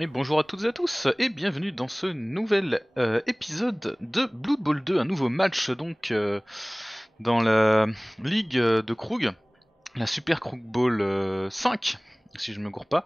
Et bonjour à toutes et à tous, et bienvenue dans ce nouvel euh, épisode de Blood Bowl 2, un nouveau match donc euh, dans la ligue de Krug, la Super Krug euh, 5, si je me gourre pas.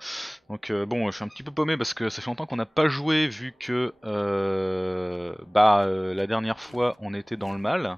Donc euh, bon, je suis un petit peu paumé parce que ça fait longtemps qu'on n'a pas joué vu que euh, bah euh, la dernière fois on était dans le mal.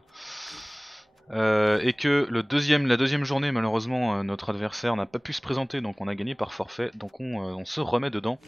Euh, et que le deuxième, la deuxième journée, malheureusement, euh, notre adversaire n'a pas pu se présenter, donc on a gagné par forfait, donc on, euh, on se remet dedans.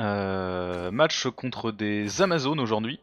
Euh, match contre des Amazones aujourd'hui,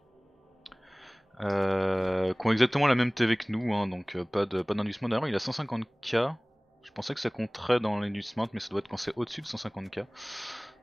euh, qui ont exactement la même TV que nous, hein, donc euh, pas de pas derrière. Il a 150k. Je pensais que ça compterait dans l'inducement, mais ça doit être quand c'est au-dessus de 150k.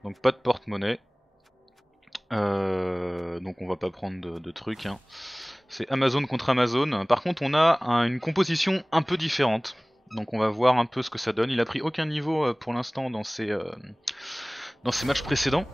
Donc pas de porte-monnaie. Donc on va pas prendre de, trucs. Hein. C'est Amazon contre Amazon. Par contre, on a un- une composition un peu différente. Donc on va voir un peu ce que ça donne. Il a pris aucun niveau pour l'instant dans ses matchs précédents.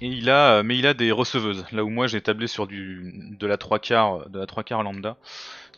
Et il a, euh, mais il a des receveuses. Là où moi j'ai tablé sur du de la 3 quarts, de la 3 quarts lambda.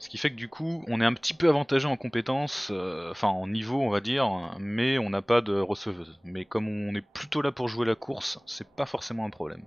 Ce qui fait que du coup, on est un petit peu avantagé en compétences, euh, enfin en niveau on va dire, mais on n'a pas de receveuse. Mais comme on est plutôt là pour jouer la course, c'est pas forcément un problème.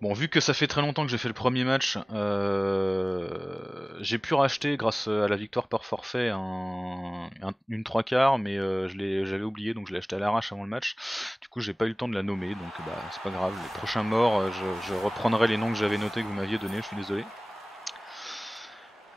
Bon, vu que ça fait très longtemps que j'ai fait le premier match, euh, j'ai pu racheter grâce à la victoire par forfait un, un- une 3 quarts, mais euh, j'avais oublié donc je l'ai acheté à l'arrache avant le match. Du coup, j'ai pas eu le temps de la nommer, donc bah c'est pas grave. Les prochains morts, euh, je, reprendrai les noms que j'avais notés que vous m'aviez donnés, je suis désolé.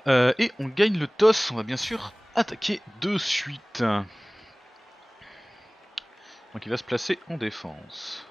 Euh, et on gagne le toss, on va bien sûr attaquer de suite. Donc il va se placer en défense.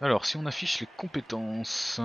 Alors, si on affiche les compétences.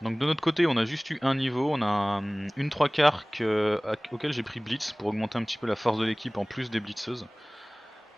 Donc de notre côté, on a juste eu un niveau, on a un- une 3 quarts à- auquel j'ai pris Blitz pour augmenter un petit peu la force de l'équipe en plus des blitzeuses.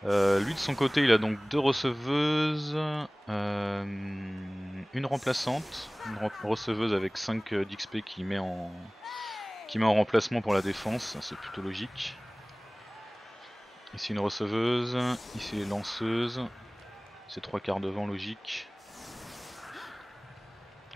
Euh, lui de son côté, il a donc deux receveuses, euh, une remplaçante, une re- receveuse avec 5 d'XP qui met en qui met en remplacement pour la défense, c'est plutôt logique. Ici une receveuse, ici les lanceuses, c'est trois quarts devant logique.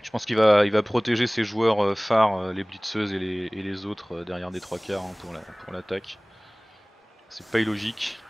Je pense qu'il va, protéger ses joueurs euh, phares, euh, les blitzeuses et les, autres euh, derrière des trois quarts hein, pour la- pour l'attaque. C'est pas illogique.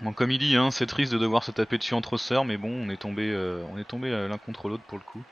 Bon, comme il dit, hein, c'est triste de devoir se taper dessus entre sœurs, mais bon, on est tombé, on est tombé l'un contre l'autre pour le coup.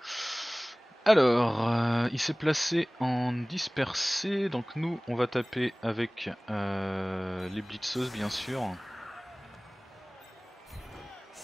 Alors, euh, il s'est placé en dispersé, donc nous, on va taper avec euh, les blitzeuses, bien sûr.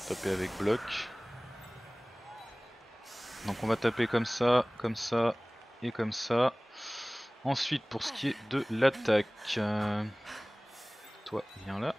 Taper avec bloc. Donc on va taper comme ça, comme ça et comme ça. Ensuite, pour ce qui est de l'attaque, euh, toi, viens là.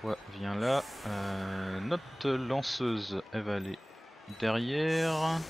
Toi, viens là. Notre lanceuse, elle va aller derrière.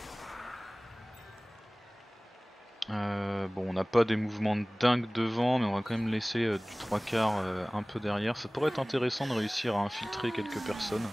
Euh, bon, on n'a pas des mouvements de dingue devant, mais on va quand même laisser euh, du 3 quarts euh, un peu derrière. Ça pourrait être intéressant de réussir à infiltrer quelques personnes.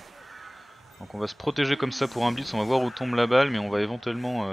Donc on va se protéger comme ça pour un blitz, on va voir où tombe la balle, mais on va éventuellement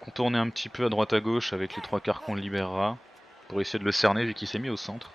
contourner un petit peu à droite à gauche avec les trois quarts qu'on libérera pour essayer de le cerner vu qu'il s'est mis au centre.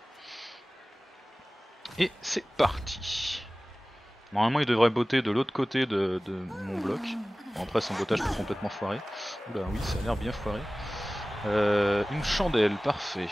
Et c'est parti. Normalement il devrait botter de l'autre côté de, mon bloc. Bon, après son bottage peut complètement foirer. Oula oui ça a l'air bien foiré. Euh, une chandelle, parfait.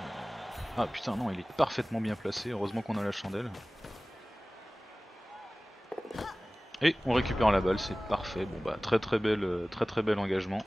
Euh, Ah putain non il est parfaitement bien placé, heureusement qu'on a la chandelle. Et on récupère la balle, c'est parfait. Bon bah très très euh, très très bel engagement.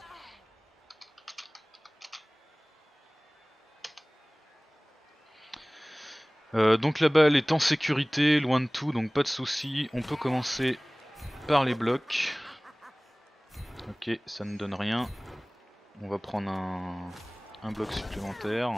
Euh, donc la balle est en sécurité, loin de tout, donc pas de soucis. On peut commencer par les blocs. Ok, ça ne donne rien. On va prendre un, un bloc supplémentaire.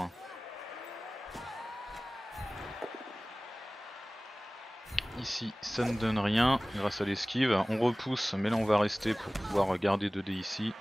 Ici, ça ne donne rien grâce à l'esquive. On repousse, mais là on va rester pour pouvoir garder 2 dés ici.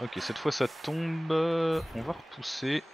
Ok, cette fois ça tombe. On va repousser.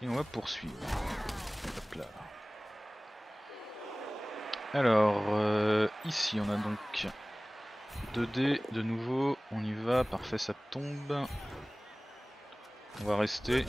Et on va poursuivre. Hop là. Alors, euh, ici on a donc 2 dés de nouveau. On y va, parfait, ça tombe. On va rester.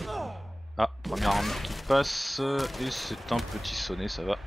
Ah, première arme qui passe, et c'est un petit sonnet, ça va.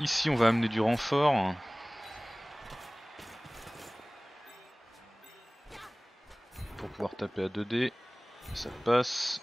Ici on va amener du renfort. Pour pouvoir taper à 2D, ça passe.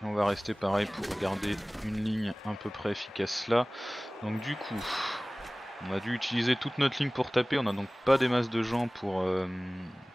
on va rester pareil pour garder une ligne à peu près efficace là. Donc du coup, on a dû utiliser toute notre ligne pour taper, on a donc pas des masses de gens pour, euh,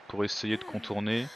pour essayer de contourner.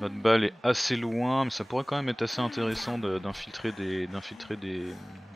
Notre balle est assez loin, mais ça pourrait quand même être assez intéressant d'infiltrer des, des,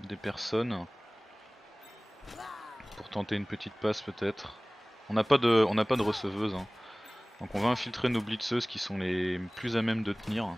des personnes. Pour tenter une petite passe peut-être. On n'a pas de, on n'a pas de receveuse. Hein. Donc on va infiltrer nos blitzeuses qui sont les plus à même de tenir.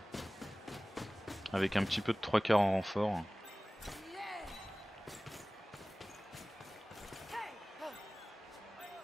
Avec un petit peu de 3 quarts en renfort.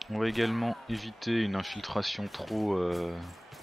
On va également éviter une infiltration trop, euh,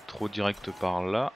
trop directe par là.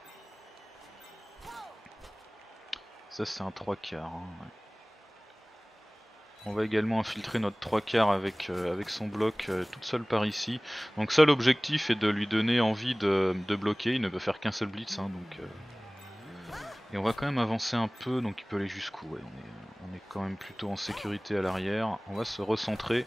Ça c'est un 3 quarts. Hein, On va également infiltrer notre 3 quarts avec, euh, avec son bloc euh, toute seule par ici. Donc ça l'objectif est de lui donner envie de, bloquer, il ne peut faire qu'un seul blitz. Hein, donc, Et on va quand même avancer un peu, donc il peut aller jusqu'où on, est, on est quand même plutôt en sécurité à l'arrière. On va se recentrer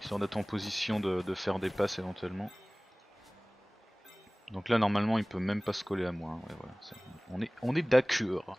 histoire d'être en position de, faire des passes éventuellement. Donc là normalement il peut même pas se coller à moi, hein. on est, on est d'accord.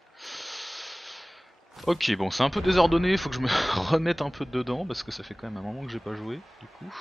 Ok bon c'est un peu désordonné, faut que je me remette un peu dedans parce que ça fait quand même un moment que j'ai pas joué du coup.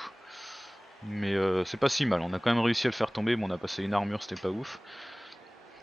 Mais euh, c'est pas si mal, on a quand même réussi à le faire tomber, bon on a passé une armure c'était pas ouf.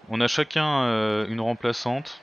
On a chacun euh, une remplaçante,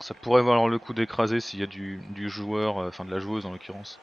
ça pourrait valoir le coup d'écraser s'il y a du, joueur, euh, enfin de la joueuse en l'occurrence,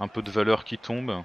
un peu de valeur qui tombe.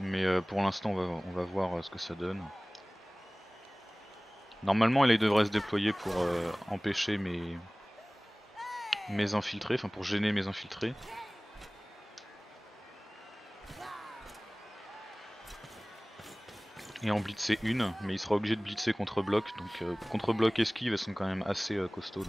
Mais pour l'instant on va, voir ce que ça donne. Normalement il devrait se déployer pour empêcher mes, mes infiltrés, enfin pour gêner mes infiltrés. Et en blitzer une, mais il sera obligé de blitzer contre bloc, donc contre bloc esquive elles sont quand même assez costauds.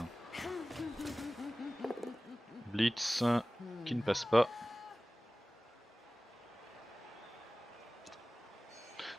Blitz qui ne passe pas.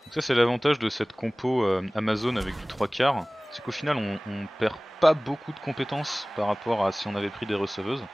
Donc ça c'est l'avantage de cette compo euh, Amazon avec du 3 quarts, c'est qu'au final on, perd pas beaucoup de compétences par rapport à si on avait pris des receveuses.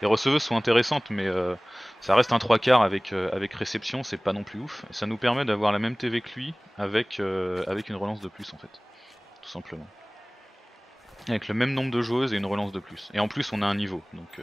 Les receveuses sont intéressantes mais euh, ça reste un 3 quarts avec, euh, avec réception, c'est pas non plus ouf. Ça nous permet d'avoir la même TV que lui avec, avec une relance de plus en fait, tout simplement. Avec le même nombre de joueuses et une relance de plus. Et en plus on a un niveau, donc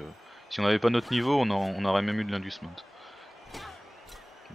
si on n'avait pas notre niveau on, on, aurait même eu de l'inducement.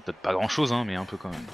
Peut-être pas grand chose hein, mais un peu quand même.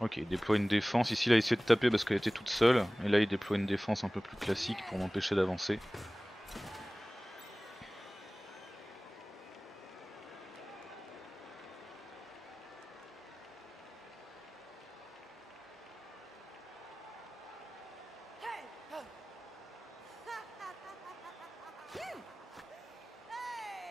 Ok, il déploie une défense. Ici, il a essayé de taper parce qu'elle était toute seule. Et là, il déploie une défense un peu plus classique pour m'empêcher d'avancer.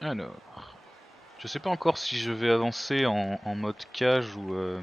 Alors, je sais pas encore si je vais avancer en, mode cage ou, euh,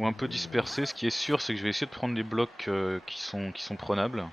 ou un peu dispersé. Ce qui est sûr, c'est que je vais essayer de prendre les blocs euh, qui, sont, prenables.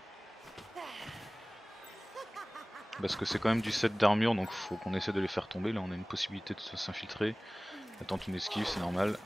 Parce que c'est quand même du set d'armure, donc faut qu'on essaie de les faire tomber. Là, on a une possibilité de s'infiltrer. Tente une esquive, c'est normal.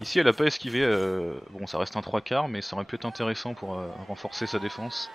Ici, elle a pas esquivé. Euh, bon, ça reste un 3 quarts, mais ça aurait pu être intéressant pour euh, renforcer sa défense.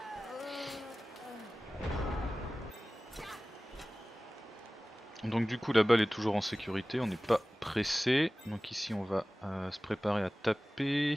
Donc du coup la balle est toujours en sécurité, on n'est pas pressé. Donc ici on va euh, se préparer à taper.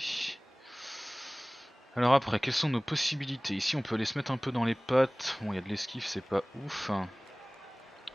Alors après, quelles sont nos possibilités? Ici on peut aller se mettre un peu dans les pattes. Bon il y a de l'esquive, c'est pas ouf.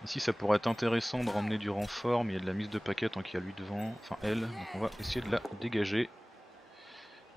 Ici ça pourrait être intéressant de ramener du renfort, mais il y a de la mise de paquet tant qu'il y a lui devant, enfin elle. Donc on va essayer de la dégager.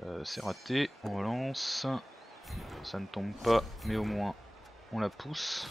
Euh, c'est raté, on relance. Ça ne tombe pas, mais au moins on la pousse.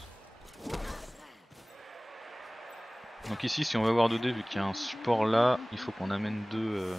Donc ici si on veut avoir 2D vu qu'il y a un support là, il faut qu'on amène deux, euh,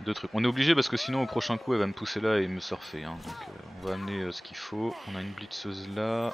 deux trucs. On est obligé parce que sinon au prochain coup elle va me pousser là et me surfer. Hein. Donc euh, on va amener euh, ce qu'il faut. On a une blitzeuse là.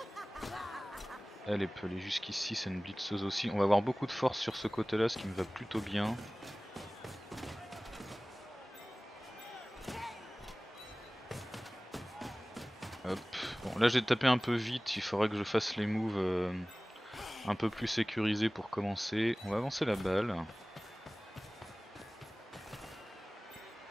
Elle, elle peut aller jusqu'ici, c'est une blitzeuse aussi. On va avoir beaucoup de force sur ce côté là, ce qui me va plutôt bien. Hop. Bon là j'ai tapé un peu vite, il faudrait que je fasse les moves un peu plus sécurisé pour commencer. On va avancer la balle.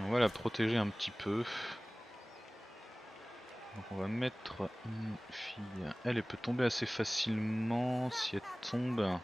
On va la protéger un petit peu. On va mettre une fille. Elle, elle peut tomber assez facilement si elle tombe.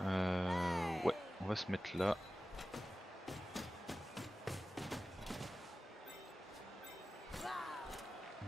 Euh, ouais, on va se mettre là.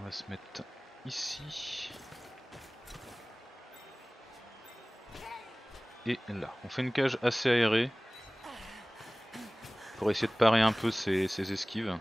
On va se mettre ici. Et là. On fait une cage assez aérée. Pour essayer de parer un peu ses, esquives.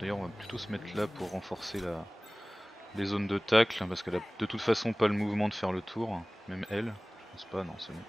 D'ailleurs on va plutôt se mettre là pour renforcer les zones de tacle. Parce qu'elle a de toute façon pas le mouvement de faire le tour. Même elle. Je pense pas, non c'est bon.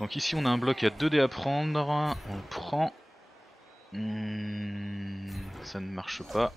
Donc ici on a un bloc à 2 dés à prendre. On le prend. Hmm, ça ne marche pas.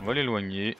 On va l'éloigner.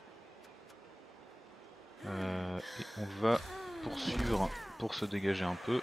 Euh, et on va poursuivre pour se dégager un peu.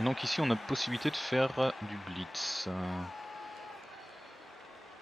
donc ici on a possibilité de faire du blitz.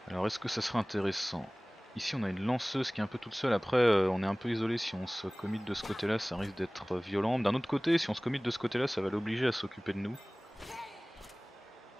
Alors est-ce que ça serait intéressant? Ici on a une lanceuse qui est un peu toute seule, après euh, on est un peu isolé si on se commit de ce côté là ça risque d'être violent. D'un autre côté si on se commit de ce côté là ça va l'obliger à s'occuper de nous.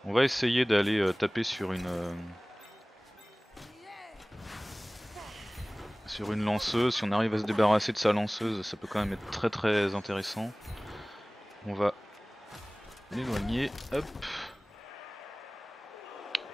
On va essayer d'aller euh, taper sur une... Euh, sur une lanceuse, si on arrive à se débarrasser de sa lanceuse ça peut quand même être très très intéressant. On va l'éloigner, hop.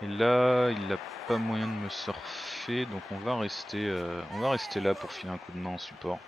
Et là il a pas moyen de me surfer donc on va rester euh, on va rester là pour filer un coup de main en support.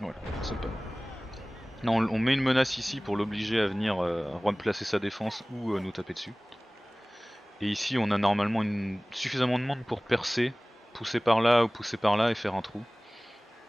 Voilà, c'est pas. Non, on met une menace ici pour l'obliger à venir euh, remplacer sa défense ou euh, nous taper dessus. Et ici on a normalement une... suffisamment de monde pour percer, pousser par là ou pousser par là et faire un trou.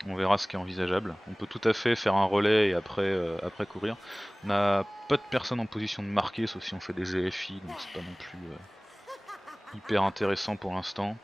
On verra ce qui est envisageable. On peut tout à fait faire un relais et après, après courir. On n'a pas de personne en position de marquer sauf si on fait des GFI donc c'est pas non plus hyper intéressant pour l'instant.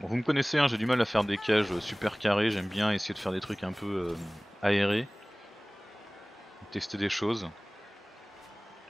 Bon, vous me connaissez, hein, j'ai du mal à faire des cages super carrées, j'aime bien essayer de faire des trucs un peu euh, aérés. Tester des choses.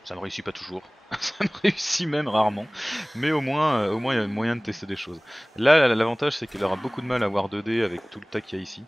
Ça me réussit pas toujours. ça me réussit même rarement. Mais au moins, euh, au moins il y a moyen de tester des choses. Là, l'avantage c'est qu'il aura beaucoup de mal à avoir 2D avec tout le tas qu'il y a ici.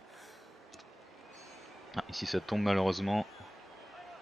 Ah, ici ça tombe malheureusement.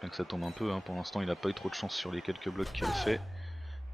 Bien que ça tombe un peu, hein. pour l'instant il a pas eu trop de chance sur les quelques blocs qu'il a fait.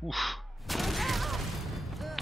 Ouf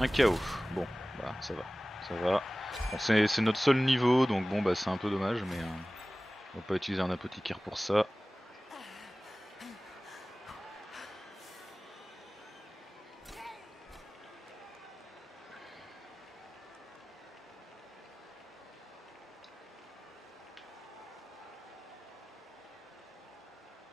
Un chaos. Bon, bah ça va. Ça va. Bon, c'est notre seul niveau, donc bon bah c'est un peu dommage, mais euh, on va pas utiliser un apothicaire pour ça.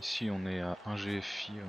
Ici on est à 1 GFI.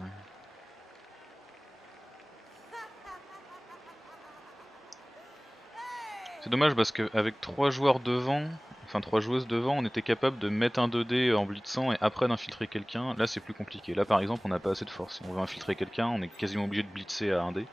C'est dommage parce qu'avec 3 joueurs devant, enfin 3 joueuses devant, on était capable de mettre un 2D en blitzant et après d'infiltrer quelqu'un. Là c'est plus compliqué. Là par exemple on n'a pas assez de force. Si on veut infiltrer quelqu'un, on est quasiment obligé de blitzer à 1D.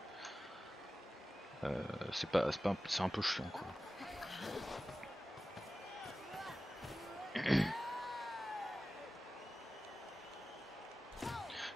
Euh, c'est pas, c'est un peu chiant quoi.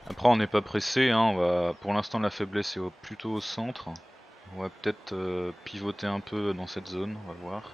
Après on n'est pas pressé, hein, on va... pour l'instant la faiblesse est plutôt au centre. On va peut-être euh, pivoter un peu dans cette zone, on va voir.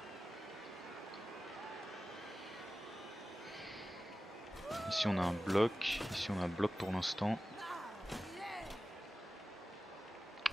Ici on a un bloc, ici on a un bloc pour l'instant.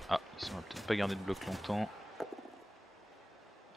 Ah, ici on va peut-être pas garder de bloc longtemps.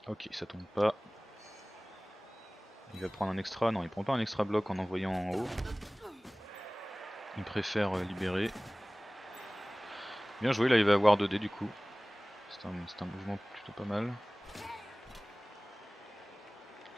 Ok, ça tombe pas. Il va prendre un extra, non il prend pas un extra bloc en envoyant en haut. Il préfère euh, libérer. Bien joué, là il va avoir 2D du coup. C'est un, mouvement plutôt pas mal.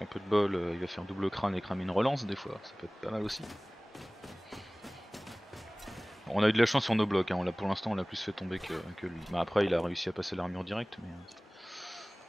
un peu de bol, euh, il va faire double crâne et cramer une relance des fois, ça peut être pas mal aussi. On a eu de la chance sur nos blocs, hein. pour l'instant on l'a plus fait tomber que, lui. Mais après il a réussi à passer l'armure directe, mais euh,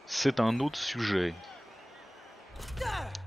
c'est un autre sujet.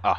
Ah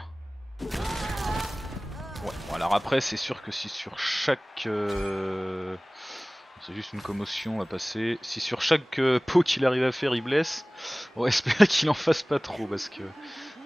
Ouais, bon alors après c'est sûr que si sur chaque euh, C'est juste une commotion à passer. Si sur chaque euh, pot qu'il arrive à faire il blesse, on va espérer qu'il en fasse pas trop parce que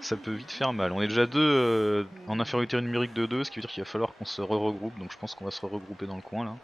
ça peut vite faire mal. On est déjà deux euh, en infériorité numérique de 2, ce qui veut dire qu'il va falloir qu'on se re-regroupe, donc je pense qu'on va se regrouper dans le coin là.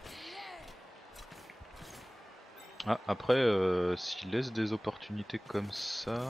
Ah, après, euh, s'il laisse des opportunités comme ça,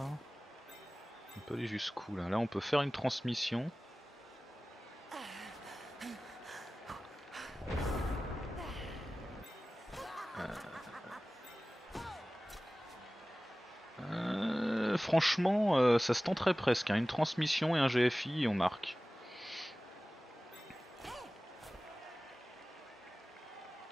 on peut aller jusqu'où là? Là, on peut faire une transmission. Franchement, euh, ça se tenterait presque. Hein. Une transmission et un GFI on marque.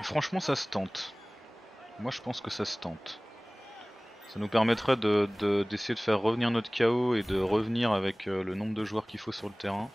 Franchement, ça se tente. Moi, je pense que ça se tente. Ça nous permettrait d'essayer de, de, faire revenir notre KO et de revenir avec euh, le nombre de joueurs qu'il faut sur le terrain.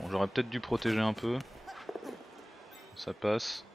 Bon, j'aurais peut-être dû protéger un peu. Ça passe.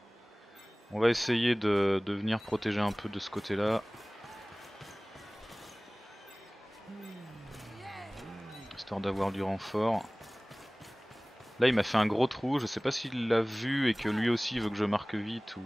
On va essayer de venir protéger un peu de ce côté-là. Histoire d'avoir du renfort. Là il m'a fait un gros trou, je sais pas s'il l'a vu et que lui aussi veut que je marque vite ou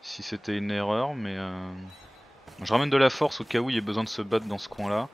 si c'était une erreur mais euh... je ramène de la force au cas où il y ait besoin de se battre dans ce coin là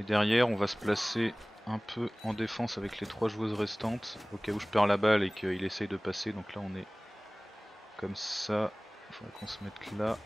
et derrière on va se placer un peu en défense avec les trois joueuses restantes au cas où je perds la balle et qu'il essaye de passer. Donc là on est comme ça, faudrait qu'on se mette là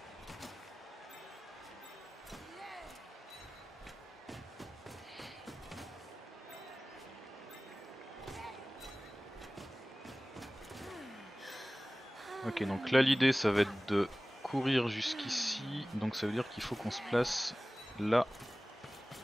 Ok, donc là l'idée ça va être de courir jusqu'ici, donc ça veut dire qu'il faut qu'on se place là.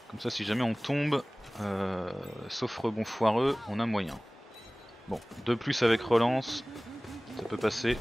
Comme ça si jamais on tombe, euh, sauf rebond foireux, on a moyen. Bon, de plus avec relance, ça peut passer.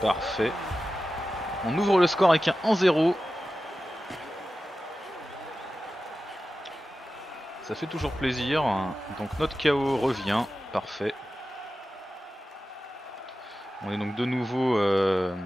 Parfait. On ouvre le score avec un 1-0. Ça fait toujours plaisir. Donc notre KO revient. Parfait. On est donc de nouveau euh,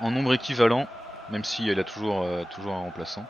en nombre équivalent, même si elle a toujours, euh, toujours un remplaçant.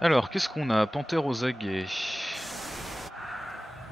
Alors, qu'est-ce qu'on a? Panthère aux aguets.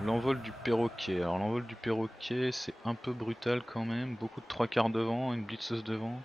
L'envol du perroquet. Alors l'envol du perroquet, c'est un peu brutal quand même. Beaucoup de trois quarts devant, une blitzeuse devant.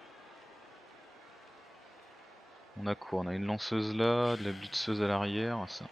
On a quoi? On a une lanceuse là, de la blitzeuse à l'arrière. Ça.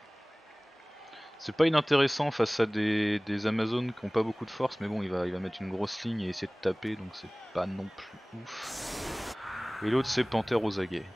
C'est pas inintéressant face à des, Amazones qui ont pas beaucoup de force, mais bon, il va, il va mettre une grosse ligne et essayer de taper, donc c'est pas non plus ouf. Et l'autre, c'est Panthère aux aguets.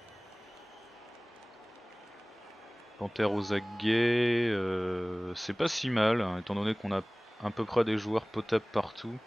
Panthère aux aguets, euh, c'est pas si mal, hein, étant donné qu'on a à peu près des joueurs potables partout.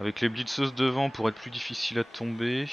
Avec les blitzeuses devant pour être plus difficile à tomber.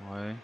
Ouais.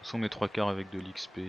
Où sont mes trois quarts avec de l'XP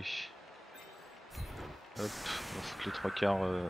Hop, on va foutre les trois quarts euh,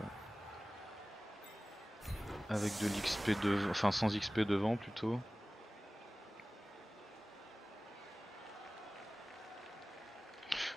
avec de l'XP enfin sans XP devant plutôt.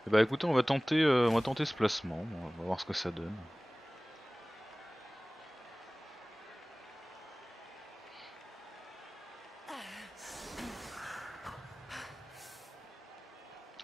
bah écoutez, on va tenter, euh, on va tenter ce placement, on va voir ce que ça donne.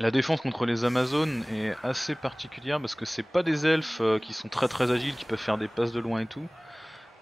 La défense contre les Amazones est assez particulière parce que c'est pas des elfes euh, qui sont très très agiles, qui peuvent faire des passes de loin et tout,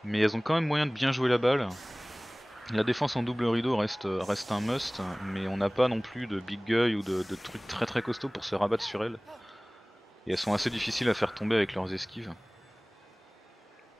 mais elles ont quand même moyen de bien jouer la balle. La défense en double rideau reste, reste un must, mais on n'a pas non plus de big guy ou de, trucs très très costauds pour se rabattre sur elles. Et elles sont assez difficiles à faire tomber avec leurs esquives.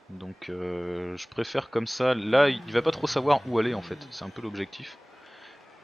Donc euh, je préfère comme ça, là il va pas trop savoir où aller en fait, c'est un peu l'objectif.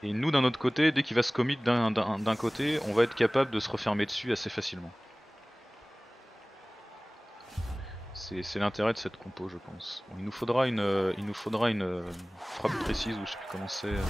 Et nous d'un autre côté, dès qu'il va se commit d'un côté, on va être capable de se refermer dessus assez facilement. C'est l'intérêt de cette compo je pense. il nous faudra une, euh, il nous faudra une euh, frappe précise où je sais plus comment c'est. Euh.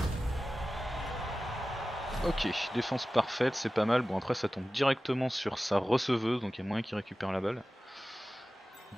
Ok, défense parfaite, c'est pas mal. Bon après ça tombe directement sur sa receveuse, donc il y a moyen qu'il récupère la balle.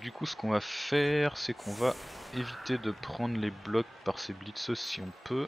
Du coup ce qu'on va faire, c'est qu'on va éviter de prendre les blocs par ces blitzeuses si on peut.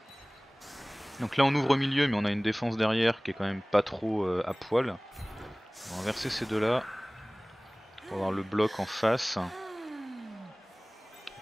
Donc là on ouvre au milieu mais on a une défense derrière qui est quand même pas trop euh, à poil. On va inverser ces deux là. Pour avoir le bloc en face.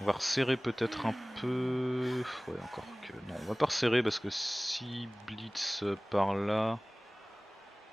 On va resserrer peut-être un peu... Encore que... Non on va pas resserrer parce que si Blitz par là...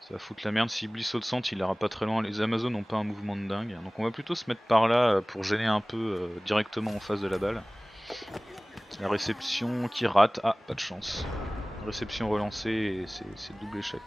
Ça va foutre la merde, si Blitz au centre il ira pas très loin, les Amazones n'ont pas un mouvement de dingue. Donc on va plutôt se mettre par là euh, pour gêner un peu euh, directement en face de la balle. La réception qui rate. Ah, pas de chance. Réception relancée et c'est double échec.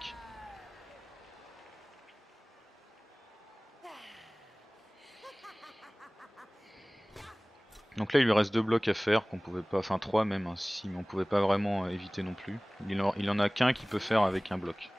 Donc là il lui reste deux blocs à faire qu'on pouvait pas, enfin trois même, hein, si, mais on pouvait pas vraiment euh, éviter non plus. Il en, il en a qu'un qui peut faire avec un bloc,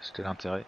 c'était l'intérêt.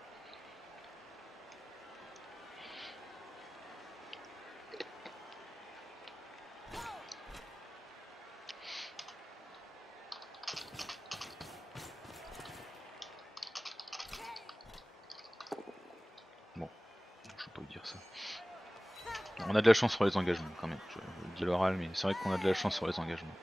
On de la chance sur les engagements quand même, je, dis l'oral mais c'est vrai qu'on a de la chance sur les engagements.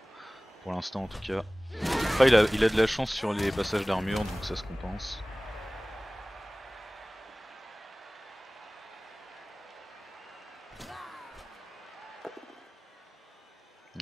Pour l'instant en tout cas. Il a, il a de la chance sur les passages d'armure donc ça se compense.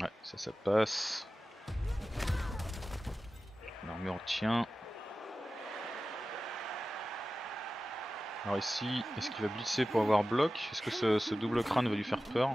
Ouais, ça, ça passe. L'armure tient. Alors ici, est-ce qu'il va blitzer pour avoir bloc Est-ce que ce, double crâne va lui faire peur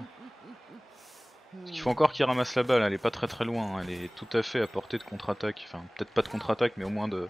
Il faut encore qu'il ramasse la balle, elle est pas très très loin, elle est tout à fait à portée de contre-attaque, enfin peut-être pas de contre-attaque mais au moins de,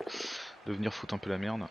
venir foutre un peu la merde.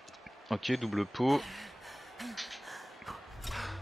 Ok, double pot.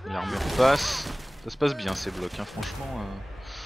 L'armure passe. Ça se passe bien ces blocs, hein. franchement. Euh,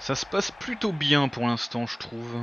ça se passe plutôt bien pour l'instant je trouve.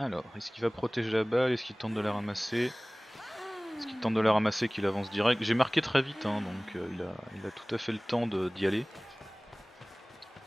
Alors, est-ce qu'il va protéger la balle? Est-ce qu'il tente de la ramasser? Est-ce qu'il tente de la ramasser qu'il avance direct? J'ai marqué très vite, hein, donc euh, il, a, tout à fait le temps d'y aller.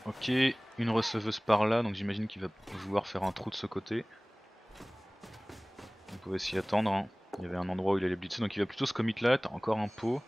Ok, une receveuse par là, donc j'imagine qu'il va vouloir faire un trou de ce côté. On pouvait s'y attendre, hein. il y avait un endroit où il allait blitzer, donc il va plutôt se commit là, encore un pot.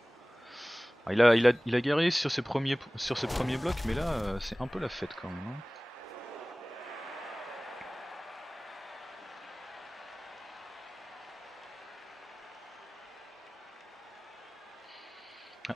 Ah, il, a, il, garé sur ses premiers, sur ses premiers blocs, mais là euh, c'est un peu la fête quand même. Hein.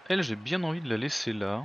Elle, j'ai bien envie de la laisser là.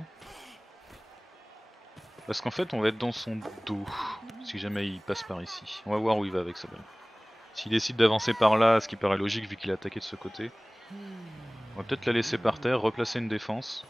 Parce qu'en fait, on va être dans son dos. Si jamais il passe par ici. On va voir où il va avec sa balle. S'il décide d'avancer par là, ce qui paraît logique vu qu'il a attaqué de ce côté. On va peut-être la laisser par terre, replacer une défense.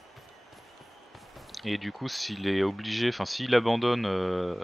Et du coup, s'il est obligé, enfin s'il abandonne euh,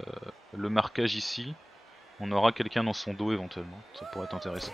le marquage ici, on aura quelqu'un dans son dos éventuellement. Ça pourrait être intéressant.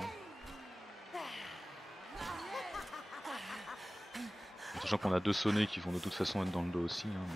Sachant qu'on a deux sonnets qui vont de toute façon être dans le dos aussi. Hein,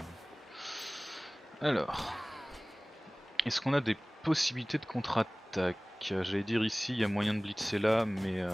Alors. Est-ce qu'on a des possibilités de contre-attaque? J'allais dire ici il y a moyen de blitzer là mais euh,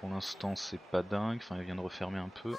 pour l'instant c'est pas dingue, enfin il vient de refermer un peu.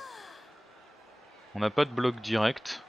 On n'a pas de bloc direct.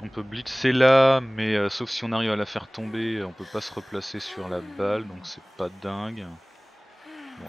On peut blitzer là mais euh, sauf si on arrive à la faire tomber on peut pas se replacer sur la balle donc c'est pas dingue.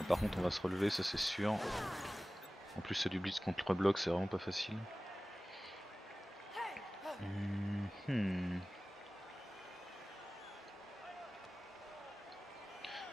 Par contre on va se relever, ça c'est sûr. En plus c'est du blitz contre bloc, c'est vraiment pas facile. Hmm.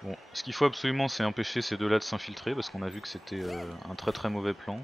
Bon, ce qu'il faut absolument c'est empêcher ces deux-là de s'infiltrer parce qu'on a vu que c'était euh, un très très mauvais plan.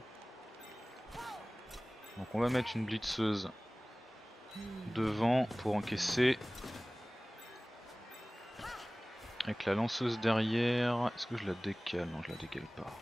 Donc on va mettre une blitzeuse devant pour encaisser avec la lanceuse derrière, est-ce que je la décale? Non, je la décale pas.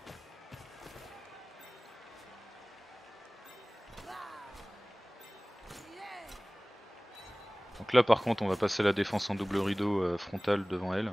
Donc là par contre on va passer la défense en double rideau euh, frontal devant elle.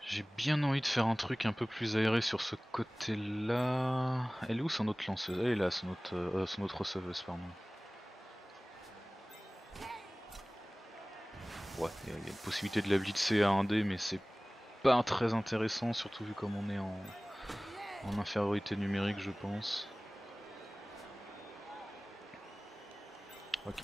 J'ai bien envie de faire un truc un peu plus aéré sur ce côté là. Elle est où son autre lanceuse? Elle est là, son autre, euh, son autre receveuse, pardon. Ouais, il y, a une possibilité de la blitzer à 1D, mais c'est pas très intéressant, surtout vu comme on est en, infériorité numérique, je pense.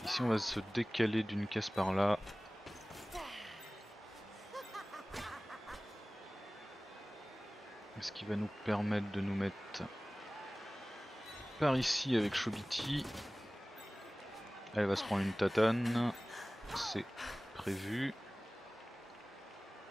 Ici on va se décaler d'une case par là. Ce qui va nous permettre de nous mettre par ici avec Chobiti. Elle va se prendre une tatane, c'est prévu.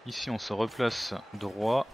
Ici on se replace droit.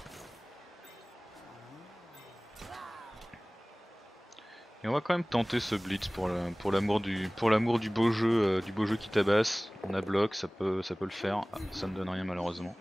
Et on va quand même tenter ce blitz pour l'amour du beau jeu euh, du beau jeu qui tabasse. On a bloc, ça peut ça peut le faire. Ah, ça ne donne rien malheureusement.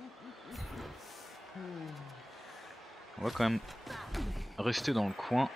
On va quand même rester dans le coin.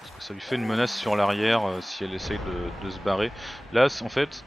Parce que ça lui fait une menace sur l'arrière euh, si elle essaye de, se barrer. Là en fait,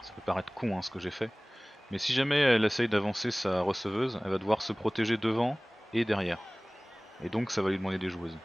ça peut paraître con hein, ce que j'ai fait. Mais si jamais elle essaye d'avancer sa receveuse, elle va devoir se protéger devant et derrière. Et donc ça va lui demander des joueuses.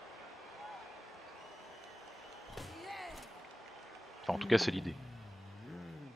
Enfin en tout cas c'est l'idée.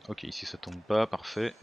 Ok ici ça tombe pas, parfait.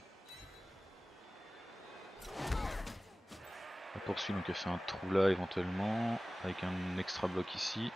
Poursuit donc elle fait un trou là éventuellement, avec un extra bloc ici.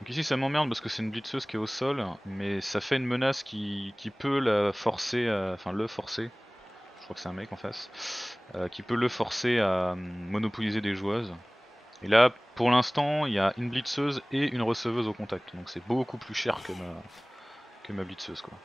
Donc ici ça m'emmerde parce que c'est une blitzeuse qui est au sol, mais ça fait une menace qui, peut la forcer, enfin le forcer, je crois que c'est un mec en face, euh, qui peut le forcer à monopoliser des joueuses. Et là, pour l'instant, il y a une blitzeuse et une receveuse au contact, donc c'est beaucoup plus cher que ma, blitzeuse quoi.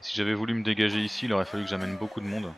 Si j'avais voulu me dégager ici, il aurait fallu que j'amène beaucoup de monde.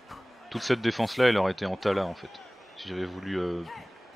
Toute cette défense là, elle aurait été en tala en fait. Si j'avais voulu euh,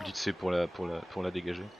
blitzer pour la dégager.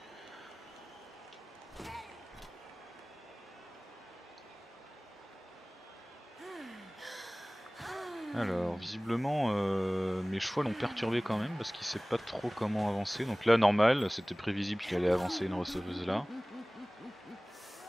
Alors, visiblement, euh, mes choix l'ont perturbé quand même parce qu'il sait pas trop comment avancer. Donc là, normal, c'était prévisible qu'il allait avancer une receveuse là.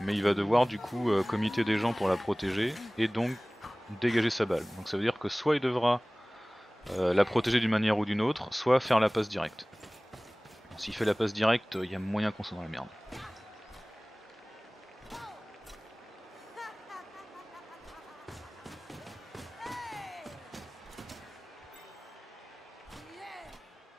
Mais il va devoir du coup euh, des gens pour la protéger et donc dégager sa balle. Donc ça veut dire que soit il devra euh, la protéger d'une manière ou d'une autre, soit faire la passe directe. S'il fait la passe directe, il y a moyen qu'on soit dans la merde.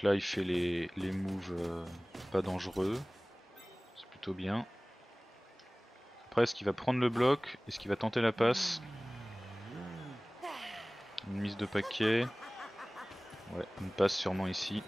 Donc là il fait les, les moves euh, pas dangereux, c'est plutôt bien. Après est-ce qu'il va prendre le bloc? Est-ce qu'il va tenter la passe? Une mise de paquet. Ouais, une passe sûrement ici.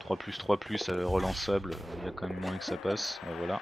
3 plus 3 plus euh, relançable, il y a quand même moyen que ça passe, voilà.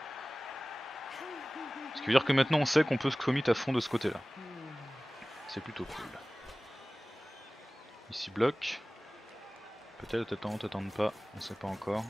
Ce qui veut dire que maintenant on sait qu'on peut se commit à fond de ce côté là. C'est plutôt cool. Ici bloc. Peut-être t'attends, t'attends pas, on sait pas encore.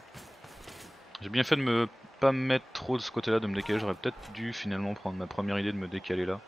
J'ai bien fait de me pas me mettre trop de ce côté là, de me décaler, j'aurais peut-être dû finalement prendre ma première idée de me décaler là.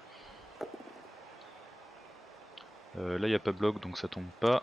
Euh, là il a pas bloc donc ça tombe pas.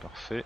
Parfait.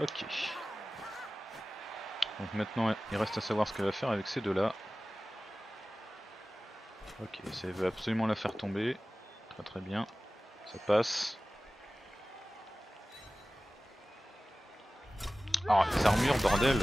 Ok. Donc maintenant il reste à savoir ce qu'elle va faire avec ces deux là. Ok, ça veut absolument la faire tomber. Très très bien. Ça passe. Oh, les armures, bordel.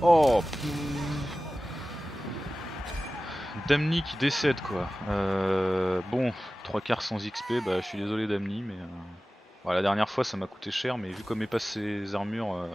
Oh Damni qui décède quoi. Euh, bon, trois quarts sans XP, bah je suis désolé Damni, mais... Euh, la dernière fois ça m'a coûté cher, mais vu comme il passe ses armures, euh,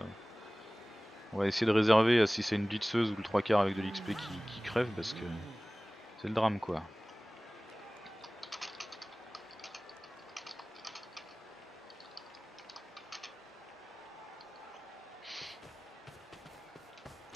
on va essayer de réserver si c'est une blitzeuse ou le trois quarts avec de l'XP qui crève, parce que c'est le drame quoi.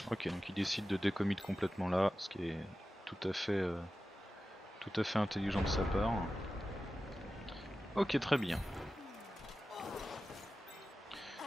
Ok, donc il décide de décommit complètement là, ce qui est tout à fait, euh, tout à fait intelligent de sa part. Ok, très bien.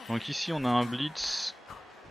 Donc ici on a un blitz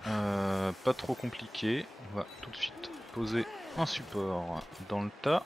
euh, pas trop compliqué. On va tout de suite poser un support dans le tas.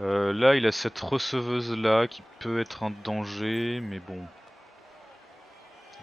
Euh, là il a cette receveuse là qui peut être un danger mais bon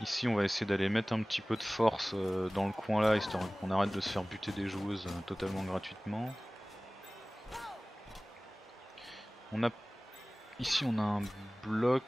Ici on va essayer d'aller mettre un petit peu de force euh, dans le coin là histoire qu'on arrête de se faire buter des joueuses euh, totalement gratuitement. On a ici on a un bloc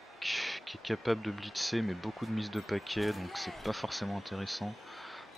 qui est capable de blitzer mais beaucoup de mise de paquet donc c'est pas forcément intéressant.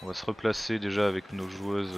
On va se replacer déjà avec nos joueuses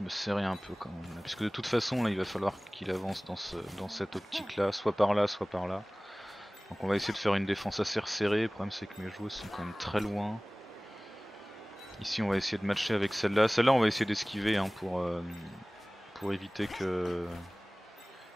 me serrer un peu quand même, puisque de toute façon là il va falloir qu'il avance dans, ce, dans cette optique là, soit par là, soit par là. Donc on va essayer de faire une défense assez resserrée, le problème c'est que mes joueurs sont quand même très loin. Ici on va essayer de matcher avec celle-là, celle-là on va essayer d'esquiver hein, pour, euh, pour éviter que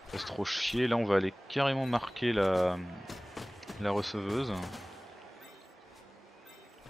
fasse trop chier. Là on va aller carrément marquer la, la receveuse.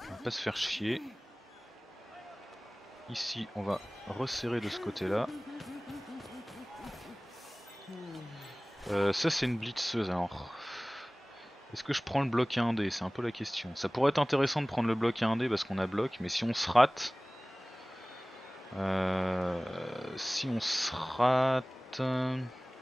On va pas se faire chier. Ici on va resserrer de ce côté là. Euh, ça c'est une blitzeuse alors. Est-ce que je prends le bloc 1D C'est un peu la question. Ça pourrait être intéressant de prendre le bloc 1D parce qu'on a bloc, mais si on se rate... Euh, si on se rate...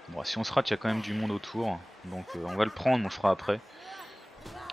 Bon, si on se rate, il y a quand même du monde autour. Donc euh, on va le prendre, on le fera après.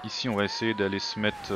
Ici, on va essayer d'aller se mettre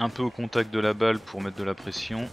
un peu au contact de la balle pour mettre de la pression.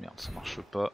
Merde, ça marche pas.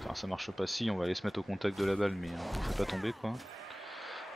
Enfin, ça marche pas si, on va aller se mettre au contact de la balle, mais on fait pas tomber quoi.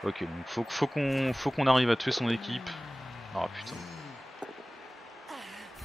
Ok, donc faut, faut qu'on arrive à tuer son équipe. Ah oh, putain.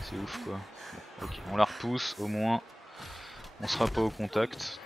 C'est ouf quoi. Ok, on la repousse au moins. On sera pas au contact.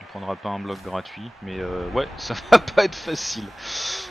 On prendra pas un bloc gratuit. Mais euh, ouais, ça va pas être facile.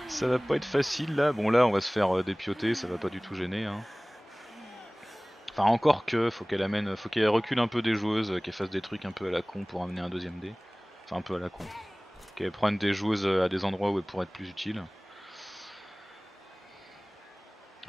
Ça va pas être facile là. Bon là on va se faire euh, dépioter, ça va pas du tout gêner. Hein. Enfin encore que, faut qu'elle amène, faut qu'elle recule un peu des joueuses, qu'elle fasse des trucs un peu à la con pour amener un deuxième dé. Enfin un peu à la con qu'elle prenne des joueuses euh, à des endroits où elle pourrait être plus utile.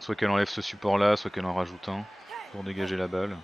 Soit qu'elle enlève ce support là, soit qu'elle en rajoute un pour dégager la balle.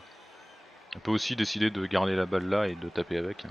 Elle peut aussi décider de garder la balle là et de taper avec, hein.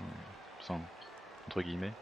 enfin, entre guillemets.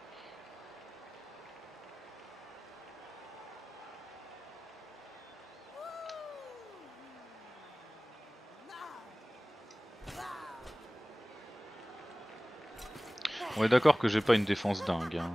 On est d'accord que j'ai pas une défense dingue. Hein.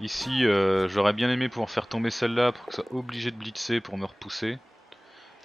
Ici, euh, j'aurais bien aimé pouvoir faire tomber celle-là pour que ça obligé de blitzer pour me repousser.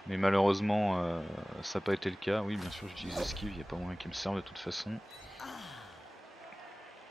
Mais malheureusement, euh, ça n'a pas été le cas. Oui, bien sûr, j'utilise esquive, il n'y a pas moyen qu'il me serve de toute façon.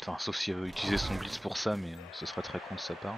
Enfin, sauf si elle veut utiliser son blitz pour ça, mais euh, ce serait très con de sa part.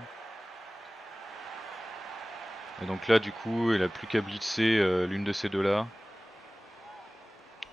Et donc là, du coup, elle a plus qu'à blitzer l'une de ces deux-là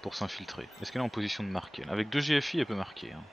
pour s'infiltrer. Est-ce qu'elle est en position de marquer? Avec deux GFI, elle peut marquer. Hein.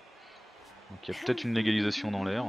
Donc il y a peut-être une légalisation dans l'air.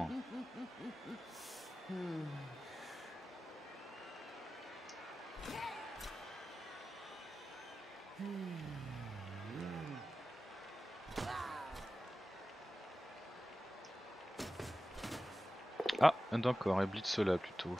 Ah, d'accord, elle blitz là plutôt.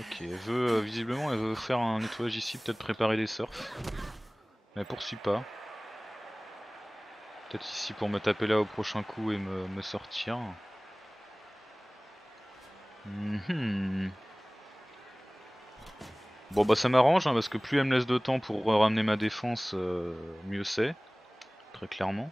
Ok, elle veut, euh, visiblement, elle veut faire un nettoyage ici, peut-être préparer des surfs. Mais elle poursuit pas. Peut-être ici pour me taper là au prochain coup et me, sortir. Mhm. Bon bah ça m'arrange hein, parce que plus elle me laisse de temps pour ramener ma défense, euh, mieux c'est. Très clairement.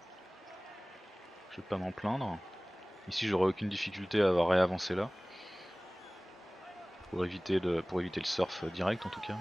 Je vais pas m'en plaindre. Ici j'aurai aucune difficulté à réavancer là. Pour éviter, de, pour éviter le surf direct en tout cas.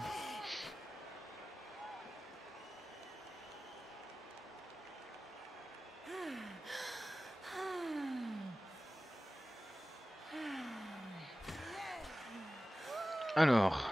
Alors.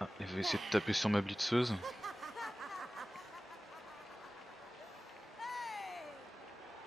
Ah, il va essayer de taper sur ma blitzeuse.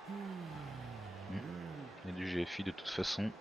Hmm. Il y a du GFI de toute façon.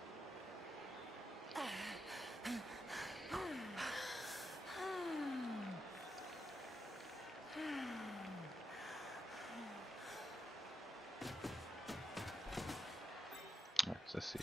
ça c'est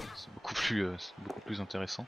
beaucoup plus intéressant.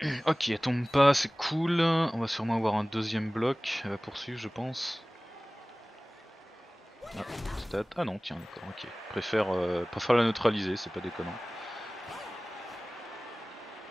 ok, elle tombe pas, c'est cool. On va sûrement avoir un deuxième bloc. Elle va poursuivre, je pense. Ah, ah non, tiens, d'accord, ok. Préfère, euh, préfère la neutraliser, c'est pas déconnant.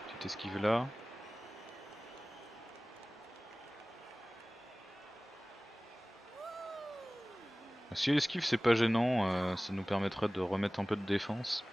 Petite esquive là. Si l'esquive c'est pas gênant, euh, ça nous permettrait de remettre un peu de défense.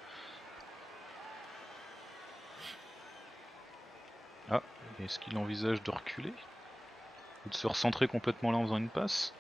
Est-ce qu'il envisage de reculer Ou de se recentrer complètement là en faisant une passe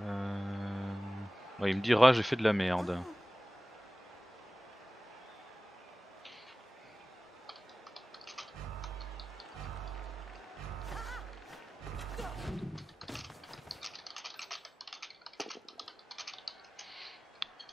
euh, Il me dira j'ai fait de la merde.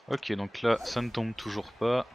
Ok donc là ça ne tombe toujours pas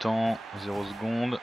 temps, 0 secondes.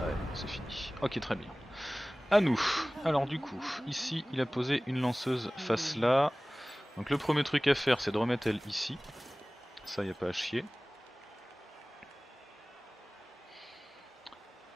Ouais, c'est fini. Ok, très bien. À nous. Alors du coup, ici, il a posé une lanceuse face là. Donc le premier truc à faire, c'est de remettre elle ici. Ça, y a pas à chier.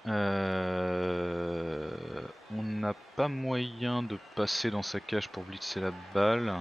Euh, on n'a pas moyen de passer dans sa cage pour blitzer la balle.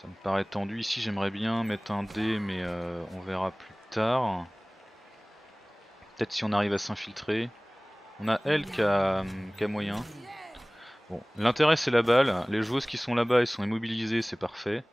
Ça me paraît tendu. Ici j'aimerais bien mettre un dé mais euh, on verra plus tard. Peut-être si on arrive à s'infiltrer. On a elle qui a, moyen. Bon, l'intérêt c'est la balle. Les joueuses qui sont là-bas elles sont immobilisées, c'est parfait.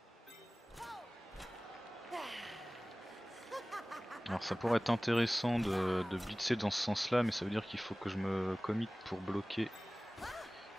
Alors ça pourrait être intéressant de, blitzer dans ce sens là mais ça veut dire qu'il faut que je me commit pour bloquer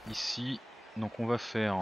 ici. Donc on va faire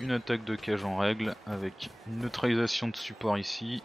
une attaque de cage en règle avec une neutralisation de support ici.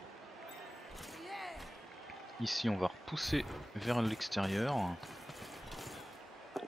Ici on va repousser vers l'extérieur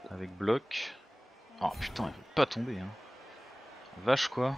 avec bloc. Oh putain elle veut pas tomber hein. Vache quoi.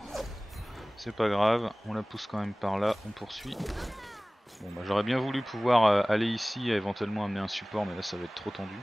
C'est pas grave, on la pousse quand même par là, on poursuit. Bon bah j'aurais bien voulu pouvoir euh, aller ici et éventuellement amener un support mais là ça va être trop tendu.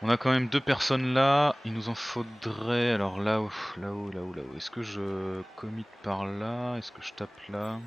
On a quand même deux personnes là, il nous en faudrait alors là-haut, là-haut, là-haut, là-haut. Est-ce que je commit par là? Est-ce que je tape là?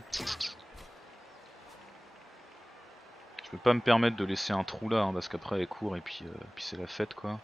Je peux pas me permettre de laisser un trou là hein, parce qu'après elle court et puis, euh, puis c'est la fête quoi.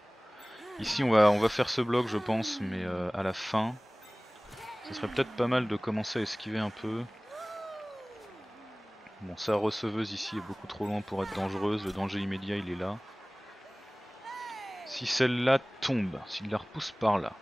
Ici on va, on va faire ce bloc je pense mais euh, à la fin. Ce serait peut-être pas mal de commencer à esquiver un peu. Bon, sa receveuse ici est beaucoup trop loin pour être dangereuse, le danger immédiat il est là. Si celle-là tombe, s'il la repousse par là.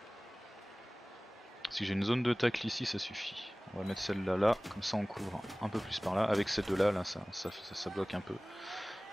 Si j'ai une zone de tacle ici, ça suffit. On va mettre celle-là là, comme ça on couvre un peu plus par là. Avec ces deux-là, là, ça, ça, bloque un peu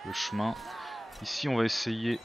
le chemin. Ici on va essayer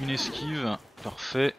une esquive, parfait.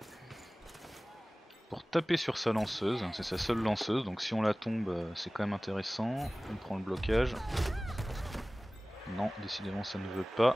Pour taper sur sa lanceuse, c'est sa seule lanceuse, donc si on la tombe euh, c'est quand même intéressant. On prend le blocage. Non, décidément ça ne veut pas.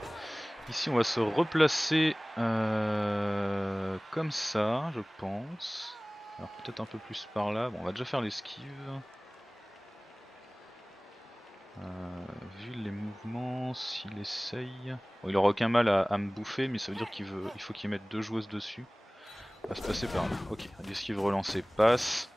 Ici on va se replacer euh, comme ça, je pense. Alors peut-être un peu plus par là. Bon, on va déjà faire l'esquive. Euh, vu les mouvements, s'il essaye... Bon, il aura aucun mal à, me bouffer, mais ça veut dire qu'il veut, il faut qu'il mette deux joueuses dessus. On va se passer par là. Ok, l'esquive relancée passe.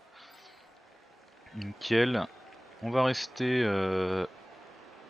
Nickel. On va rester euh,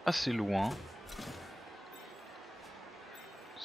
assez loin.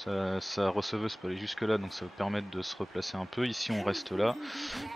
Sa, receveuse peut aller jusque là donc ça va permettre de se replacer un peu. Ici on reste là.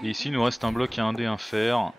Et ici il nous reste un bloc et un dé, un fer.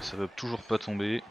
Ça va toujours pas tomber.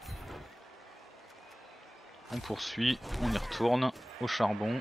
On poursuit, on y retourne au charbon.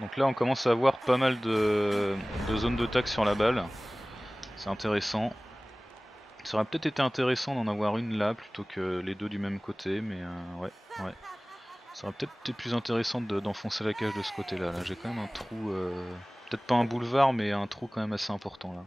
Donc là on commence à avoir pas mal de, zones de tac sur la balle. C'est intéressant. Ça aurait peut-être été intéressant d'en avoir une là plutôt que les deux du même côté, mais euh, ouais, ouais. Ça aurait peut-être été plus intéressant d'enfoncer la cage de ce côté là. Là, j'ai quand même un trou, euh, peut-être pas un boulevard, mais un trou quand même assez important là.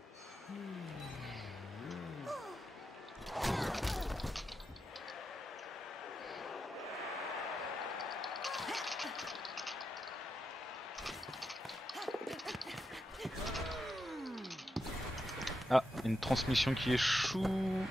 Ah, une transmission qui échoue.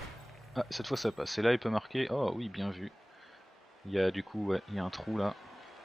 Ah, cette fois ça passe. Et là il peut marquer. Oh oui, bien vu. Il y a du coup, ouais, il y a un trou là.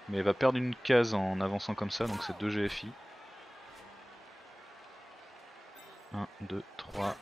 Mais elle va perdre une case en avançant comme ça, donc c'est 2 GFI. 1, 2, 3,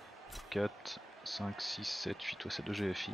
4, 5, 6, 7, 8, ouais c'est 2 GFI.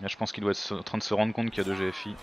Là je pense qu'il doit être en train de se rendre compte qu'il y a 2 GFI.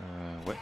Euh, ouais.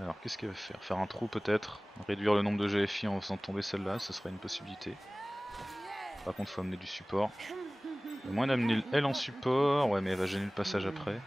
Alors qu'est-ce qu'elle va faire? Faire un trou peut-être, réduire le nombre de GFI en faisant tomber celle-là, ce serait une possibilité. Par contre faut amener du support. Au moins d'amener elle en support, ouais mais elle va gêner le passage après.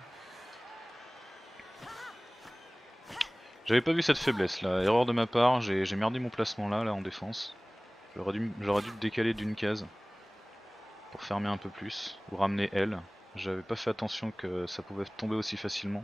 J'avais pas vu cette faiblesse là, erreur de ma part, j'ai merdé mon placement là, là en défense. J'aurais dû, dû décaler d'une case pour fermer un peu plus, ou ramener elle. J'avais pas fait attention que ça pouvait tomber aussi facilement.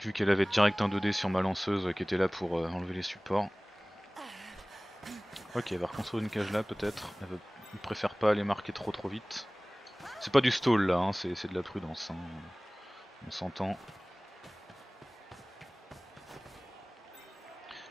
Vu qu'elle avait direct un 2D sur ma lanceuse qui était là pour euh, enlever les supports. Ok, elle va reconstruire une cage là peut-être. Il préfère pas aller marquer trop trop vite. C'est pas du stall là, hein, c'est de la prudence. Hein. On s'entend.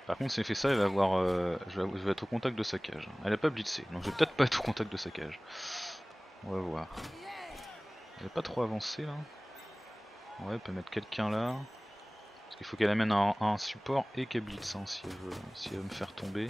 Par contre, si elle fait ça, elle va avoir, euh, je, vais, être au contact de sa cage. Elle a pas blitzé, donc je vais peut-être pas être au contact de sa cage. On va voir. Elle est pas trop avancée là. Ouais, elle peut mettre quelqu'un là. Parce qu'il faut qu'elle amène un, un support et qu'elle blitz hein, si, elle veut, si elle veut me faire tomber.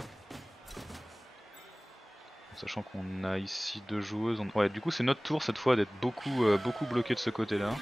Sachant qu'on a ici deux joueuses. Ouais, du coup c'est notre tour cette fois d'être beaucoup, euh, beaucoup bloqué de ce côté-là.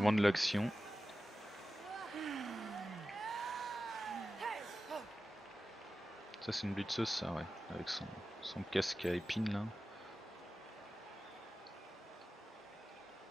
Loin de l'action. Ça c'est une blitzeuse ça ouais, avec son, son casque à épines là.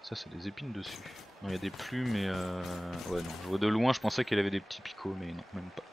Ça c'est des épines dessus. Non il y a des plumes mais euh... ouais non, je vois de loin je pensais qu'elle avait des petits picots mais non même pas.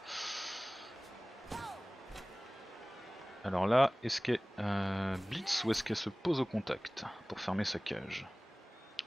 Alors là, est-ce qu'elle euh, blitz ou est-ce qu'elle se pose au contact pour fermer sa cage?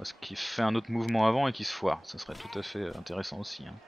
Est-ce qu'il fait un autre mouvement avant et qu'il se foire Ça serait tout à fait intéressant aussi. hein.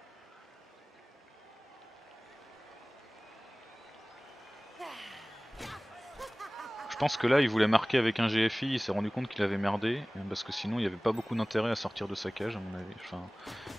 Je pense que là il voulait marquer avec un GFI, il s'est rendu compte qu'il avait merdé, parce que sinon il n'y avait pas beaucoup d'intérêt à sortir de sa cage à mon avis. Enfin,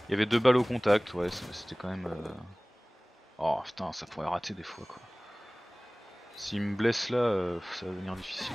il y avait deux balles au contact, ouais, c'était quand même... euh, Oh putain, ça pourrait rater des fois quoi. S'il me blesse là, euh, ça va devenir difficile.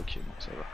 Ok, bon ça va.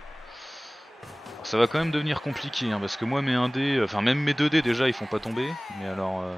Ça va quand même devenir compliqué, hein, parce que moi mes 1D, enfin même mes 2D déjà ils font pas tomber, mais alors... euh,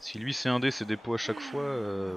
Si lui c'est un dé, c'est des pots à chaque fois, euh,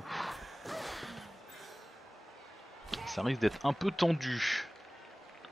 ça risque d'être un peu tendu.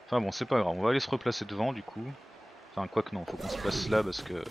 Enfin bon, c'est pas grave, on va aller se replacer devant du coup. Enfin, quoi que non, faut qu'on se place là parce que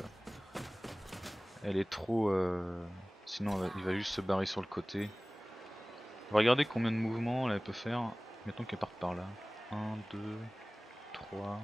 elle est trop. euh, Sinon, il va juste se barrer sur le côté. On va regarder combien de mouvements elle peut faire. Mettons qu'elle parte par là. 1, 2, 3.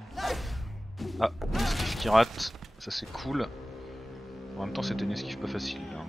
Ah, une esquive qui rate, ça c'est cool. En même temps, c'était une esquive pas facile là.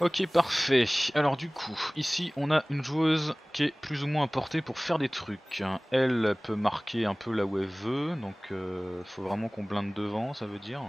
Ok, parfait. Alors du coup, ici on a une joueuse qui est plus ou moins à portée pour faire des trucs. Elle peut marquer un peu là où elle veut, donc euh, faut vraiment qu'on blinde devant, ça veut dire.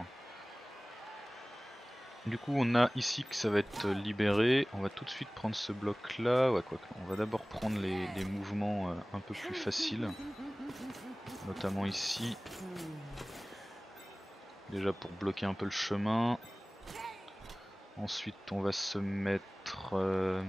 Du coup, on a ici que ça va être libéré. On va tout de suite prendre ce bloc là. Ouais, quoi On va d'abord prendre les, les mouvements euh, un peu plus faciles, notamment ici. Déjà pour bloquer un peu le chemin. Ensuite, on va se mettre. euh,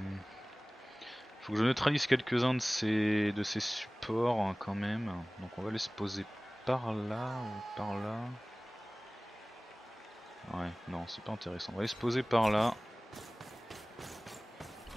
Faut que je neutralise quelques-uns de ces de ces supports hein, quand même. Donc on va les se poser par là ou par là. Ouais, non, c'est pas intéressant. On va les se poser par là.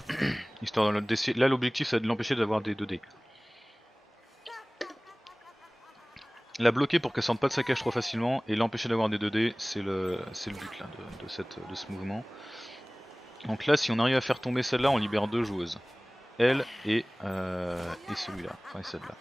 Histoire de-. Là, l'objectif, c'est de l'empêcher d'avoir des 2D. La bloquer pour qu'elle sorte pas de sa cage trop facilement et l'empêcher d'avoir des 2D, c'est le, but là, de, ce mouvement. Donc là, si on arrive à faire tomber celle-là, on libère deux joueuses. Elle et, euh, et celui-là, enfin et celle-là.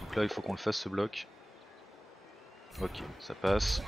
Donc là, il faut qu'on le fasse ce bloc. Ok, ça passe.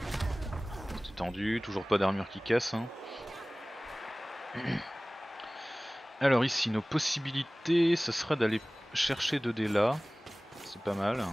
C'est tendu, toujours pas d'armure qui casse. hein. Alors ici, nos possibilités, ce serait d'aller chercher 2D là. C'est pas mal.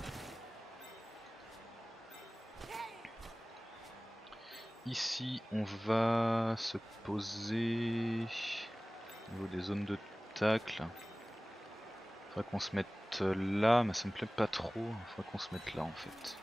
Ici, on va se poser au niveau des zones de tacle. Faudrait qu'on se mette là, mais ça me plaît pas trop. Faudrait qu'on se mette là en fait.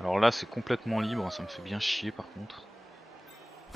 Alors là, c'est complètement libre, ça me fait bien chier par contre.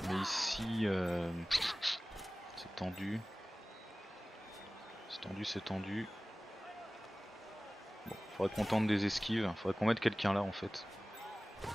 Mais ici, euh, c'est tendu. C'est tendu, c'est tendu. Faudrait qu'on tente des esquives, faudrait qu'on mette quelqu'un là en fait.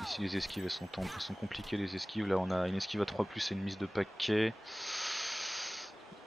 Ici les esquives elles sont, sont compliquées les esquives, là on a une esquive à 3 plus et une mise de paquet.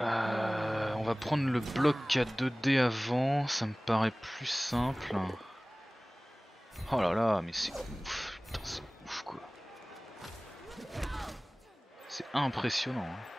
Euh, on va prendre le bloc à 2D avant, ça me paraît plus simple. Oh là là, mais c'est ouf, putain c'est ouf quoi. C'est impressionnant. hein.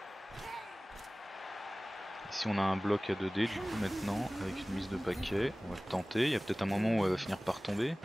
Ici on a un bloc à 2D du coup maintenant avec une mise de paquet, on va le tenter, il y a peut-être un moment où elle va finir par tomber.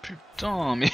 Putain mais...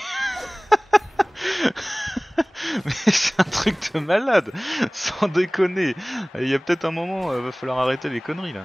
mais c'est un truc de malade, sans déconner. Il y a peut-être un moment, il va falloir arrêter les conneries là.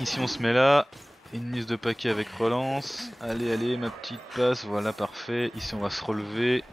Ici on se met là, une mise de paquet avec relance. Allez allez ma petite passe, voilà parfait. Ici on va se relever.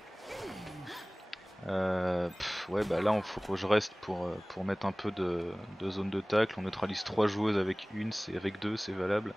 Euh, ouais, bah là, il faut que je reste pour, euh, pour mettre un peu de, de zone de tacle. On neutralise trois joueuses avec une, c'est avec deux, c'est valable.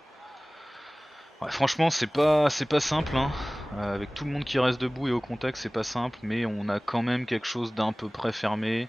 Ouais, franchement, c'est pas, c'est pas simple. Hein. Euh, avec tout le monde qui reste debout et au contact, c'est pas simple, mais on a quand même quelque chose d'un peu près fermé.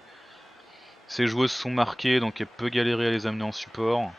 Ces joueuses sont marquées, donc elle peut galérer à les amener en support.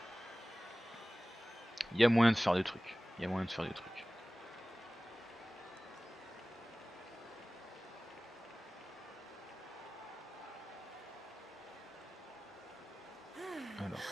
Il y a moyen de faire des trucs. Il y a moyen de faire des trucs.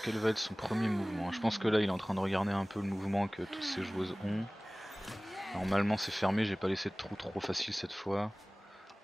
Quel va être son premier mouvement? Je pense que là, il est en train de regarder un peu le mouvement que toutes ces joueuses ont. Normalement, c'est fermé, j'ai pas laissé de trou trop facile cette fois.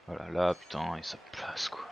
Voilà, là, putain, et ça place quoi.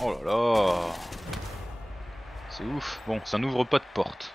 Oh là là C'est ouf. Bon, ça n'ouvre pas de porte.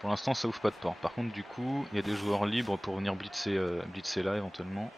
Pour l'instant, ça ouvre pas de porte. Par contre, du coup, il y a des joueurs libres pour venir blitzer, euh, blitzer là éventuellement.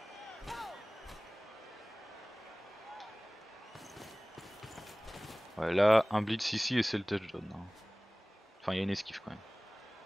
Ouais, là, un blitz ici et c'est le touchdown. Hein. Enfin, il y a une esquive quand même.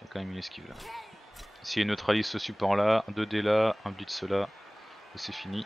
Il y a quand même une esquive là. S'il neutralise ce support là, 2D là, un blitz là, c'est fini.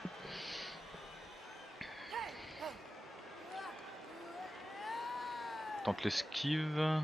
Tente l'esquive.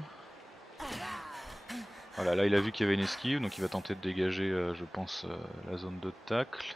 Voilà, là il a vu qu'il y avait une esquive, donc il va tenter de dégager, euh, je pense, euh, la zone de tacle.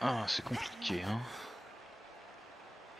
Ah, c'est compliqué, hein.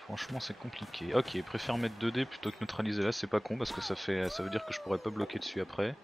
Franchement, c'est compliqué. Ok, préfère mettre 2D plutôt que neutraliser là, c'est pas con parce que ça fait, ça veut dire que je pourrais pas bloquer dessus après.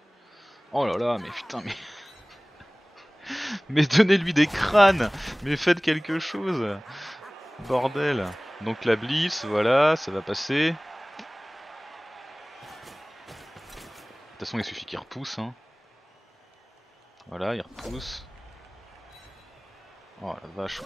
Oh là là, mais putain, mais... mais donnez-lui des crânes Mais faites quelque chose Bordel Donc la blitz, voilà, ça va passer. De toute façon, il suffit qu'il repousse. Hein. Voilà, il repousse. Oh la vache.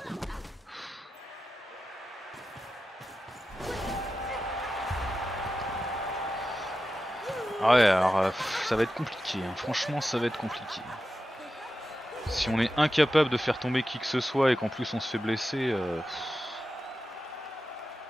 Ah ouais alors euh, ça va être compliqué, hein. franchement ça va être compliqué. Si on est incapable de faire tomber qui que ce soit et qu'en plus on se fait blesser, euh,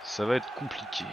ça va être compliqué.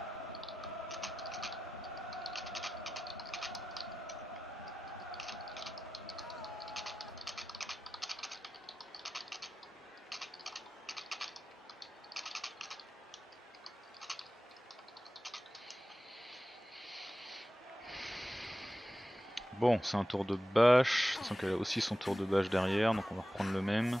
Bon, c'est un tour de bâche, sachant qu'elle a aussi son tour de bâche derrière, donc on va reprendre le même.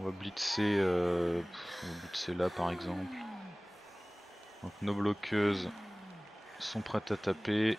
On va blitzer, euh, blitzer là par exemple. Donc nos bloqueuses sont prêtes à taper.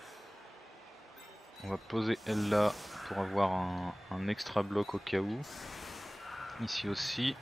On va poser elle là pour avoir un, un extra bloc au cas où. Ici aussi.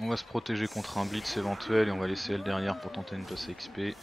On va se protéger contre un blitz éventuel et on va laisser elle derrière pour tenter une place XP.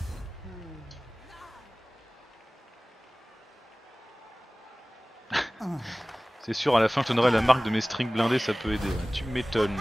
C'est sûr, à la fin, je donnerai la marque de mes strings blindés, ça peut aider. Tu m'étonnes.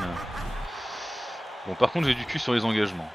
Bon, par contre, j'ai du cul sur les engagements.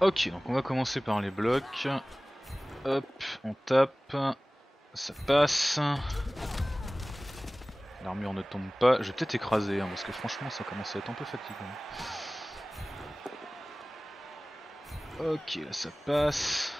Ok, donc on va commencer par les blocs. Hop, on tape. Ça passe. L'armure ne tombe pas. Je vais peut-être écraser, hein, parce que franchement, ça commence à être un peu fatigant. Ok, là ça passe.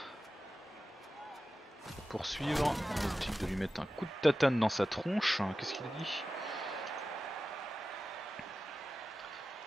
poursuivre. On va de lui mettre un coup de tatane dans sa tronche. Qu'est-ce qu'il a dit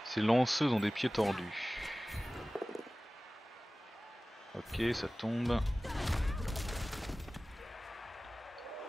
Ces lanceuses ont des pieds tordus. Ok, ça tombe.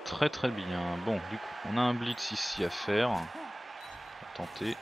Très très bien. Bon, du coup, on a un blitz ici à faire. On va tenter.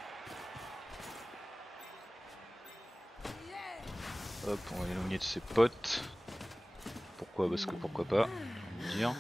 Hop, on va l'éloigner de ses potes. Pourquoi Parce que pourquoi pas, dire.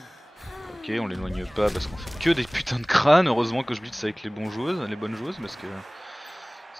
Ok, on l'éloigne pas parce qu'on fait que des putains de crânes. Heureusement que je blitz avec les bons joueuses, les bonnes joueuses, parce que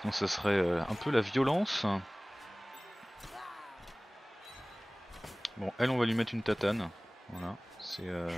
sinon ça serait euh, un peu la violence. Bon, elle, on va lui mettre une tatane. Voilà, c'est. Euh...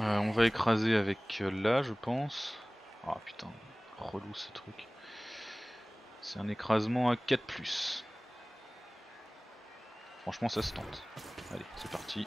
Euh, on va écraser avec euh, là, je pense. Ah putain, relou ce truc. C'est un écrasement à 4+. Franchement, ça se tente. Allez, c'est parti.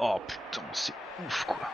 Oh putain, c'est ouf quoi.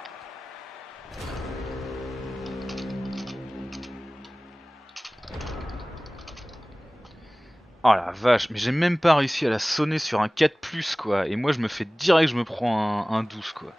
Oh la vache, mais j'ai même pas réussi à la sonner sur un 4 quoi. Et moi je me fais direct, je me prends un, un 12 quoi.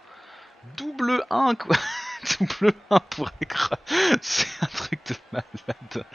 Double 1 quoi. Double 1 pour écraser. C'est un truc de malade.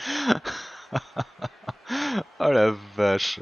oh la vache.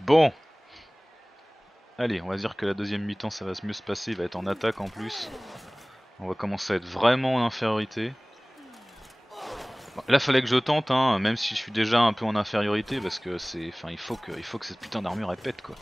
Bon. Allez, on va dire que la deuxième mi-temps ça va mieux se passer, il va être en attaque en plus. On va commencer à être vraiment en infériorité. Là fallait que je tente, hein, même si je suis déjà un peu en infériorité, parce que c'est, enfin, il faut que, il faut que cette putain d'armure elle pète quoi.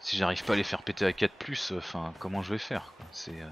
Si j'arrive pas à les faire péter à 4 plus, enfin, comment je vais faire C'est, euh,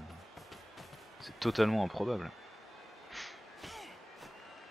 c'est totalement improbable.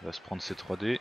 Il va se prendre ses 3D.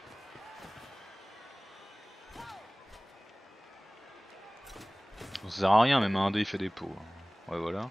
Ça sert à rien, même un 1D il fait des pots. Hein. Ouais, voilà.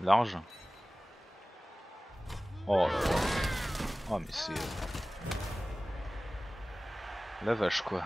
Large. Oh. Oh, mais c'est. Euh, la vache, quoi.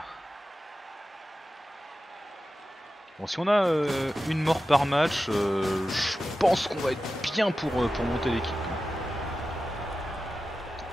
Bon, si on a euh, une mort par match, euh, je pense qu'on va être bien pour, pour monter l'équipe.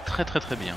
Très très très bien.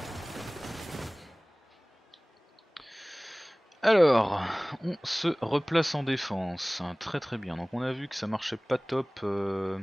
Alors, on se replace en défense. Très très bien. Donc on a vu que ça marchait pas top euh,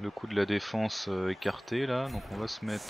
le coup de la défense euh, écarté là. Donc on va se mettre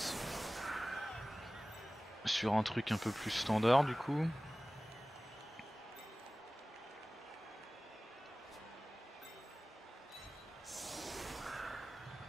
sur un truc un peu plus standard du coup.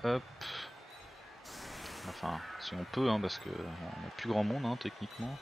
Hop. Enfin, si on peut, hein, parce qu'on a plus grand monde hein, techniquement.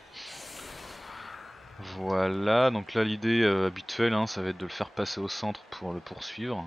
Voilà, donc là l'idée euh, habituelle, hein, ça va être de le faire passer au centre pour le poursuivre.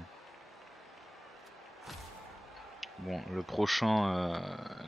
Bon, le prochain, euh,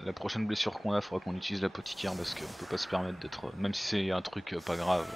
la prochaine blessure qu'on a, faudra qu'on utilise l'apothicaire parce qu'on peut pas se permettre d'être, même si c'est un truc euh, pas grave,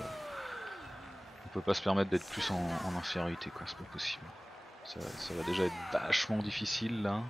on peut pas se permettre d'être plus en, infériorité, quoi, c'est pas possible. Ça, va déjà être vachement difficile là.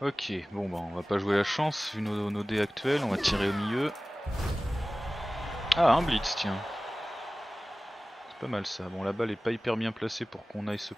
Ok, bon bah on va pas jouer la chance vu nos, dés actuels, on va tirer au milieu. Ah un blitz tiens. C'est pas mal ça. Bon la balle est pas hyper bien placée pour qu'on aille se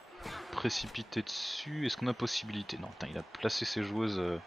précipiter dessus. Est-ce qu'on a possibilité? Non, il a placé ses joueuses euh,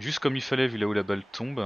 juste comme il fallait vu là où la balle tombe.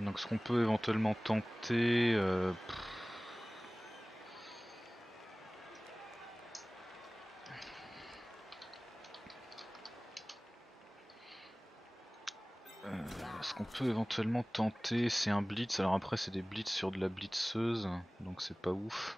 Donc ce qu'on peut éventuellement tenter... Euh, ce qu'on peut éventuellement tenter, c'est un blitz. Alors après, c'est des blitz sur de la blitzeuse, donc c'est pas ouf.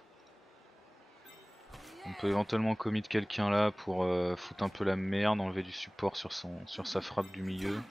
On peut éventuellement commit quelqu'un là pour euh, foutre un peu la merde, enlever du support sur, sa frappe du milieu.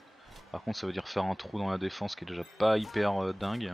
Par contre, ça veut dire faire un trou dans la défense qui est déjà pas hyper euh, dingue.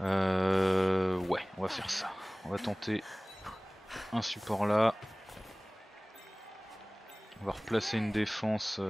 Euh, ouais, on va faire ça. On va tenter un support là. On va replacer une défense.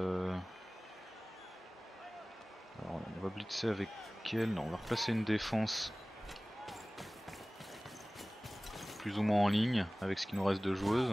On va blitzer avec elle. Non, on va replacer une défense plus ou moins en ligne avec ce qui nous reste de joueuses.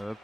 Hop.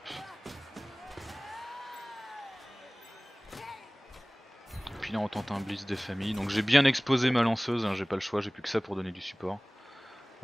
Puis là on tente un blitz des familles. Donc j'ai bien exposé ma lanceuse, hein, j'ai pas le choix, j'ai plus que ça pour donner du support.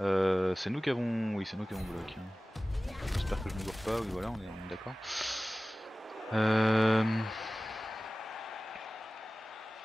Euh, c'est nous qui avons. Oui c'est nous qui avons bloqué. Hein. J'espère que je ne gourre pas, oui voilà, on est, d'accord. Euh,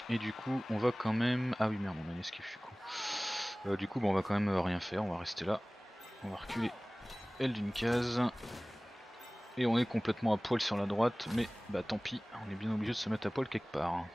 et du coup, on va quand même... Ah oui merde, on a une esquive, je suis con. Euh, du coup, bon, on va quand même rien faire, on va rester là. On va reculer elle d'une case. Et on est complètement à poil sur la droite, mais bah tant pis, on est bien obligé de se mettre à poil quelque part.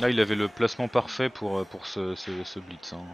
Là il avait le placement parfait pour, euh, ce, blitz. Hein.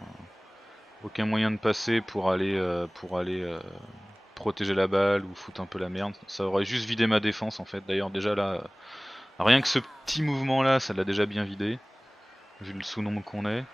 Aucun moyen de passer pour aller, euh, pour aller euh, protéger la balle ou foutre un peu la merde. Ça aurait juste vidé ma défense en fait. D'ailleurs déjà là, Rien que ce petit mouvement là, ça l'a déjà bien vidé. Vu le sous-nombre qu'on est.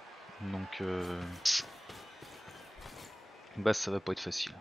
Donc... Euh... Bah ça va pas être facile.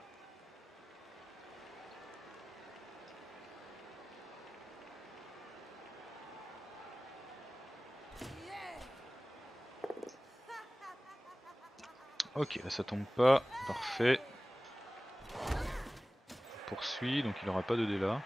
Ok, ça tombe pas, parfait. poursuit, donc il aura pas de dés là.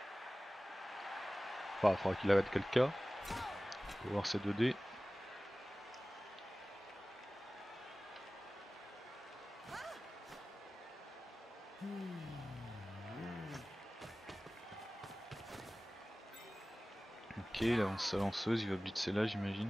Enfin, il faudra qu'il arrête quelqu'un. Pour voir ces 2 dés. Ok, là sa lanceuse, il va blitzer là j'imagine.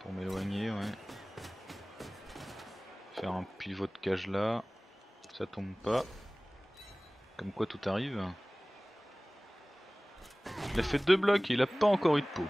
Pour m'éloigner, ouais. Faire un pivot de cage là. Ça tombe pas. Comme quoi tout arrive. Il a fait deux blocs et il a pas encore eu de peau.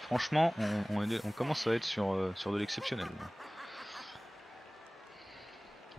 Franchement, on, commence à être sur, euh, de l'exceptionnel.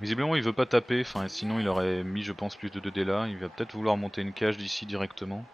Visiblement il veut pas taper, enfin sinon il aurait mis je pense plus de 2D là, il va peut-être vouloir monter une cage d'ici directement.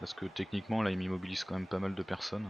Parce que techniquement là il m'immobilise quand même pas mal de personnes.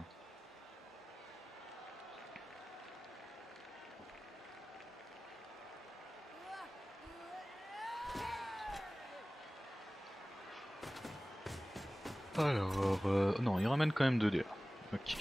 Alors, euh, non, il ramène quand même 2 dés. Ok.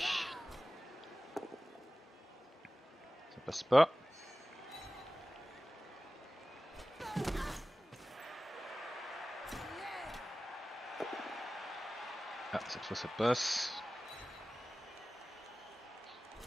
Ça passe pas. Ah, cette fois ça passe.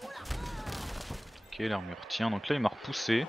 Ok, l'armure tient. Donc là, il m'a repoussé.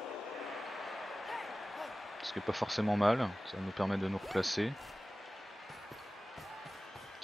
Ce qui est pas forcément mal. Ça nous permettre de nous replacer.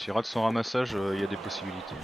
S'il rate son ramassage, euh, il y a des possibilités.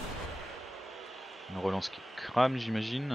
Une relance qui crame, j'imagine.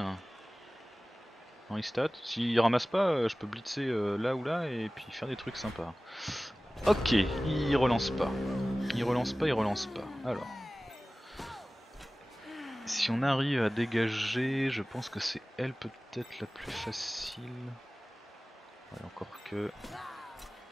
Non, il stat. S'il ramasse pas, euh, je peux blitzer euh, là ou là et puis faire des trucs sympas. Ok, il relance pas. Il relance pas, il relance pas. Alors. Si on arrive à dégager, je pense que c'est elle peut-être la plus facile. Encore que.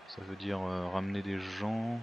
Ça veut dire ramener des gens.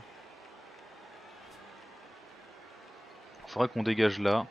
Faudrait qu'on dégage là.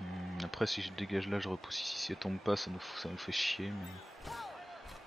Hmm, après si je dégage là je repousse ici si elle tombe pas ça nous, fait chier mais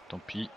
tant pis.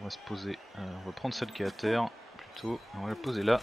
On va se poser, euh, on va prendre celle qui est à terre plutôt, on va la poser là.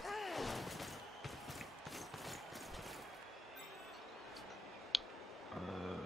Euh,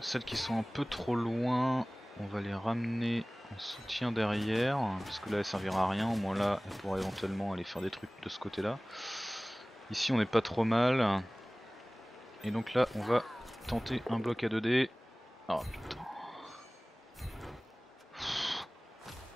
celles qui sont un peu trop loin, on va les ramener en soutien derrière, parce que là elle servira à rien, au moins là elle pourra éventuellement aller faire des trucs de ce côté là. Ici on est pas trop mal. Et donc là on va tenter un bloc à 2D. Oh putain.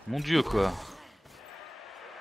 Mon dieu quoi.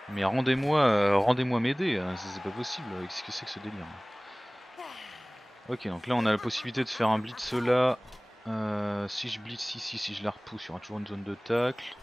Mais rendez-moi euh, rendez-moi m'aider, hein, c'est pas possible, qu'est-ce que c'est que ce délire Ok donc là on a la possibilité de faire un blitz là euh, si je blitz ici, si je la repousse, il y aura toujours une zone de tacle.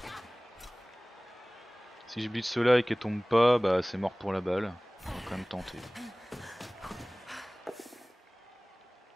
Si je blitz cela et qu'elle tombe pas, bah c'est mort pour la balle. On va quand même tenter.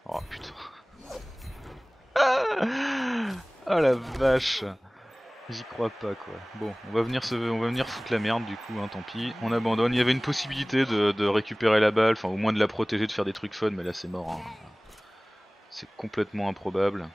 Oh putain. oh la vache. J'y crois pas quoi. Bon, on va venir se, va venir foutre la merde du coup, hein, tant pis. On abandonne. Il y avait une possibilité de, récupérer la balle, enfin au moins de la protéger, de faire des trucs fun, mais là c'est mort. Hein. C'est complètement improbable.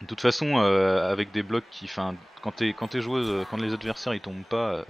De toute façon, euh, avec des blocs qui, enfin, quand t'es joueuse, euh, quand les adversaires ils tombent pas, euh,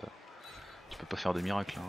tu peux pas faire de miracle. Hein.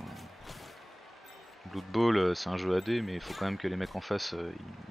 Blood c'est un jeu AD, mais il faut quand même que les mecs en face,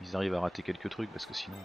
ils, arrivent à rater quelques trucs parce que sinon.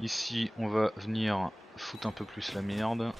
Ici, on va venir foutre un peu plus la merde.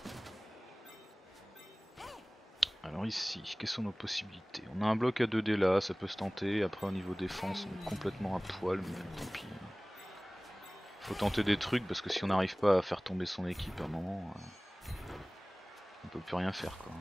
Alors ici, quelles sont nos possibilités? On a un bloc à 2D là, ça peut se tenter. Après au niveau défense, on est complètement à poil, mais tant pis. Faut tenter des trucs parce que si on n'arrive pas à faire tomber son équipe à un moment, euh, on peut plus rien faire quoi.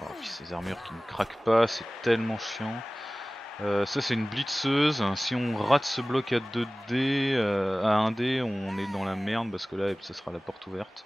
Oh, puis ces armures qui ne craquent pas, c'est tellement chiant. Euh, ça c'est une blitzeuse, si on rate ce bloc à 2D, euh, à 1D, on est dans la merde parce que là ça sera la porte ouverte.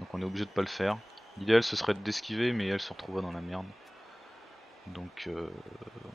Donc on est obligé de pas le faire. L'idéal ce serait d'esquiver mais elle se retrouva dans la merde. Donc euh,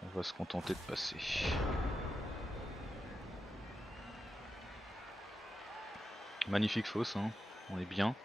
on va se contenter de passer. Magnifique fosse hein. on est bien.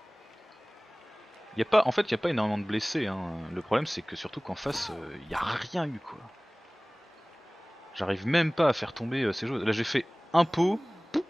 Y a pas, en fait, il n'y a pas énormément de blessés. Hein. Le problème, c'est que surtout qu'en face, il euh, n'y a rien eu quoi. J'arrive même pas à faire tomber euh, ces choses. Là, j'ai fait un pot,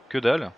que dalle.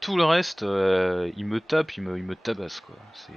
Tout le reste, euh, il me tape, il me, il me tabasse quoi. C'est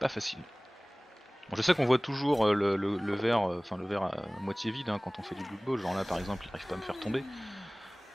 pas facile. Bon, je sais qu'on voit toujours le, le, verre, enfin le verre à moitié vide hein, quand on fait du Blood Bowl. Genre là, par exemple, il n'arrive pas à me faire tomber.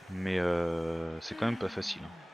Mais c'est quand même pas facile. Hein.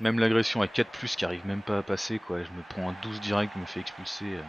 Même l'agression à 4 plus qui arrive même pas à passer quoi, je me prends un 12 direct, me fait expulser. Euh.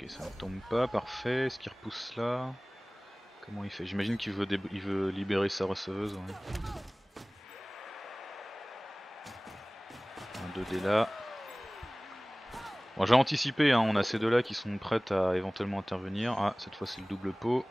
Ok ça ne tombe pas, parfait, est-ce qu'il repousse là? Comment il fait? J'imagine qu'il veut, libérer sa receveuse. Un 2D là. Bon, j'ai anticipé, hein, on a ces deux là qui sont prêtes à éventuellement intervenir. Ah, cette fois c'est le double pot.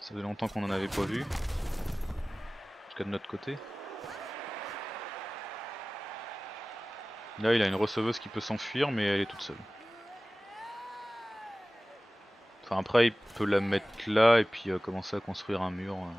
Ça fait longtemps qu'on en avait pas vu. En tout cas de notre côté. Là il a une receveuse qui peut s'enfuir mais elle est toute seule. Enfin après il peut la mettre là et puis euh, commencer à construire un mur. Euh.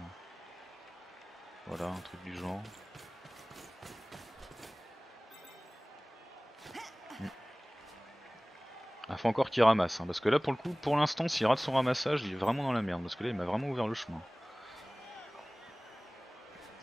Voilà, un truc du genre. Ah, faut encore qu'il ramasse, hein, parce que là pour le coup, pour l'instant, s'il rate son ramassage, il est vraiment dans la merde, parce que là il m'a vraiment ouvert le chemin.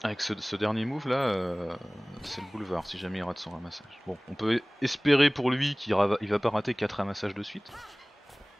Avec ce, dernier move là, euh, c'est le boulevard si jamais il rate son ramassage. Bon, on peut espérer pour lui qu'il il va pas rater 4 ramassages de suite.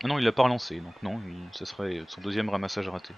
Ah non, il l'a pas relancé, donc non, ce serait son deuxième ramassage raté.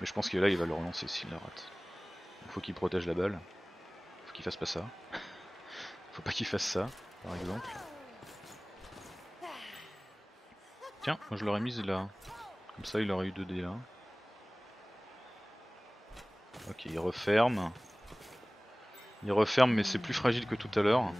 Mais je pense que là il va le relancer s'il la rate. Il faut qu'il protège la balle. Faut qu'il fasse pas ça. faut pas qu'il fasse ça, par exemple. Tiens, moi je l'aurais mise là. Comme ça il aurait eu 2 dés là. Ok, il referme. Il referme mais c'est plus fragile que tout à l'heure.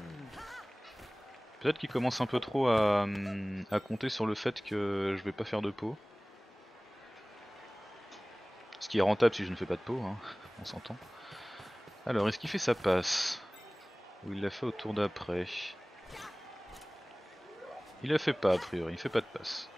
Peut-être qu'il commence un peu trop à, compter sur le fait que je vais pas faire de peau. Ce qui est rentable si je ne fais pas de peau, hein. on s'entend. Alors, est-ce qu'il fait sa passe? Ou il l'a fait au tour d'après? Il la fait pas a priori, il fait pas de passe.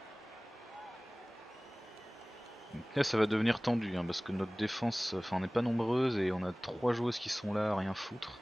Là ça va devenir tendu hein, parce que notre défense, enfin on n'est pas nombreuse et on a trois joueuses qui sont là à rien foutre.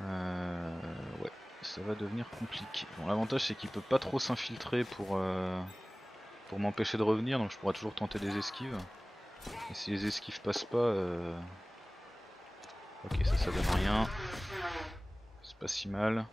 Euh, ouais, ça va devenir compliqué. Bon l'avantage c'est qu'il peut pas trop s'infiltrer pour, euh, pour m'empêcher de revenir donc je pourrais toujours tenter des esquives. Et si les esquives passent pas, euh... ok ça ça donne rien. C'est pas si mal.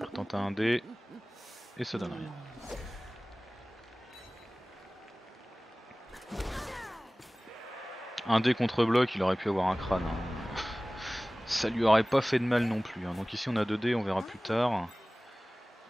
On retente un dé. Et ça donne rien. Un dé contre bloc, il aurait pu avoir un crâne. Hein. Ça lui aurait pas fait de mal non plus. Hein. Donc ici on a 2 dés, on verra plus tard.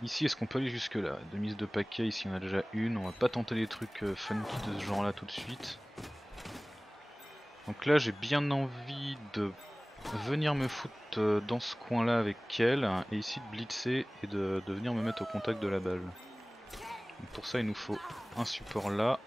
Ici est-ce qu'on peut aller jusque là Deux mises de paquet, ici on a déjà une. On va pas tenter des trucs euh, funky de ce genre là tout de suite. Donc là j'ai bien envie de venir me foutre euh, dans ce coin là avec elle et ici de blitzer et de, venir me mettre au contact de la balle. pour ça il nous faut un support là.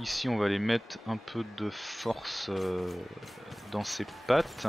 Ici on va aller mettre un peu de force euh, dans ses pattes.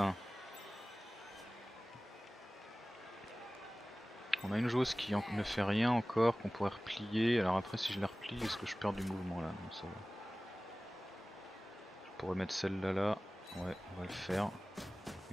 On a une joueuse qui ne fait rien encore, qu'on pourrait replier. Alors après si je la replie, est-ce que je perds du mouvement là? Non, ça va. Je pourrais mettre celle-là là. Ouais, on va le faire.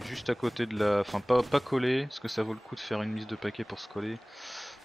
Juste à côté de la... Enfin, pas, pas coller. Est-ce que ça vaut le coup de faire une mise de paquet pour se coller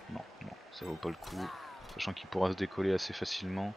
Non, non, ça vaut pas le coup. Sachant qu'il pourra se décoller assez facilement.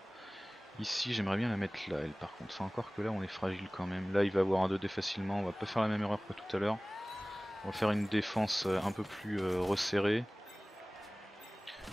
Ici, j'aimerais bien la mettre là, elle, par contre. Enfin, encore que là, on est fragile quand même. Là, il va avoir un 2D facilement. On va pas faire la même erreur que tout à l'heure. On va faire une défense euh, un peu plus euh, resserrée.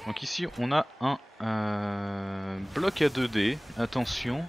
Donc ici, on a un euh, bloc à 2D. Attention.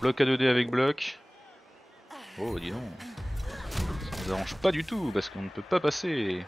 Bloc à 2D avec bloc. Oh, dis donc. Ça nous arrange pas du tout parce qu'on ne peut pas passer.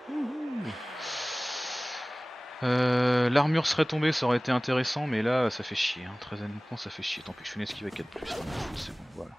Euh, L'armure serait tombée, ça aurait été intéressant, mais là ça fait chier. Hein. Très honnêtement, ça fait chier. Tant pis, je fais une esquive à 4 plus. C'est bon, voilà.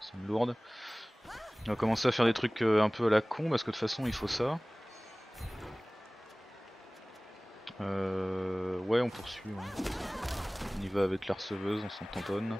C'est une lourde. On va commencer à faire des trucs euh, un peu à la con parce que de toute façon il faut ça. Euh, ouais, on poursuit. On y va avec la receveuse, on s'en tamponne.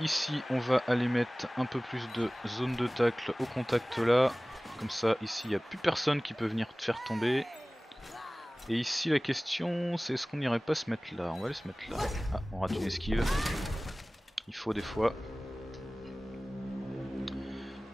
Ici, on va aller mettre un peu plus de zone de tacle au contact là. Comme ça, ici, il n'y a plus personne qui peut venir te faire tomber. Et ici, la question, c'est est-ce qu'on n'irait pas se mettre là? On va aller se mettre là. Ah, on rate une esquive. Il faut des fois.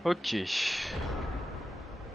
Ok.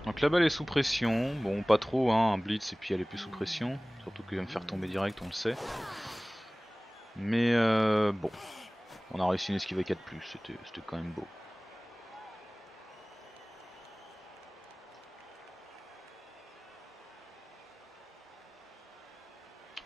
Donc la balle est sous pression. Bon, pas trop, hein, un blitz et puis elle est plus sous pression. Surtout qu'il va me faire tomber direct, on le sait. Mais euh, bon, on a réussi une esquive à 4+, c'était quand même beau.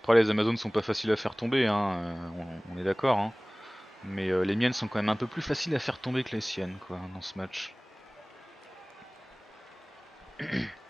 Après les Amazones sont pas faciles à faire tomber, hein, euh, on, est d'accord, hein. mais euh, les miennes sont quand même un peu plus faciles à faire tomber que les siennes dans ce match.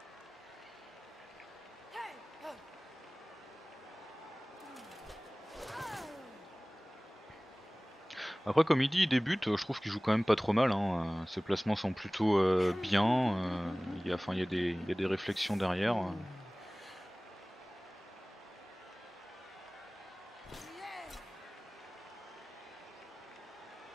Après comme il dit il débute, je trouve qu'il joue quand même pas trop mal, hein. Euh, ses placements sont plutôt euh, bien, euh, il, y a, y des, réflexions derrière.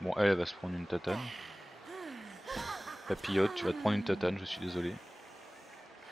Bon elle, va se prendre une tatane. Papillote, tu vas te prendre une tatane, je suis désolé.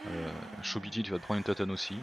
Euh, tu vas te prendre une tatane aussi.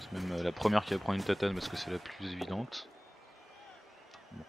C'est même la première qui va prendre une tatane parce que c'est la plus évidente.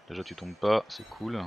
Déjà tu tombes pas, c'est cool.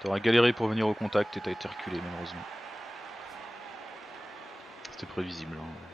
T'auras galéré pour venir au contact et t'as été reculé malheureusement. C'était prévisible. Hein.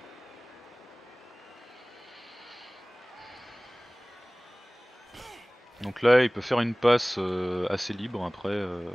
Donc là il peut faire une passe euh, assez libre après, euh,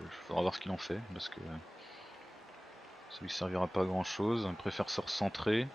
il faudra voir ce qu'il en fait parce que ça lui servira pas à grand chose, il préfère se recentrer.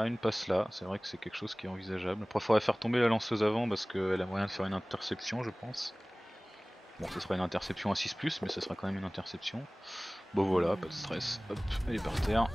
Ah une passe là, c'est vrai que c'est quelque chose qui est envisageable. Après il faudrait faire tomber la lanceuse avant parce qu'elle a moyen de faire une interception je pense. Bon ce sera une interception à 6+, mais ce sera quand même une interception. Bon voilà, pas de stress, hop, elle est par terre.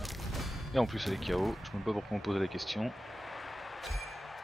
Et en plus elle est KO, je ne sais pas pourquoi on pose la question.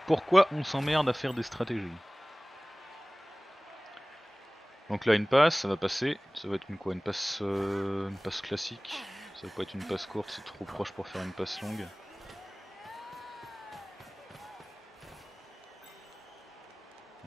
Pourquoi on s'emmerde à faire des stratégies? Donc là une passe, ça va passer, ça va être une quoi? Une passe, euh, une passe classique Ça va pas être une passe courte, c'est trop proche pour faire une passe longue.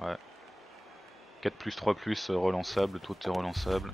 Ouais. 4 plus 3 plus euh, relançable, tout est relançable.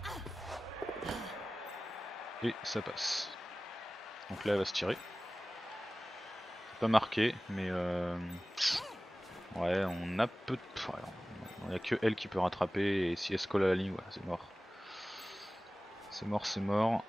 Et ça passe. Donc là elle va se tirer. C'est pas marqué, mais euh... ouais on a peu de... il n'y a que elle qui peut rattraper et si elle se colle à la ligne, c'est mort. C'est mort, c'est mort.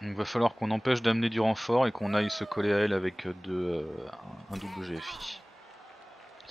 Il va falloir qu'on empêche d'amener du renfort et qu'on aille se coller à elle avec euh, un double GFI.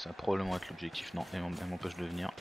Ça va probablement être l'objectif. Non, elle m'empêche de venir.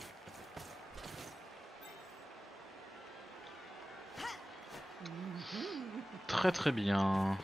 Très très bien.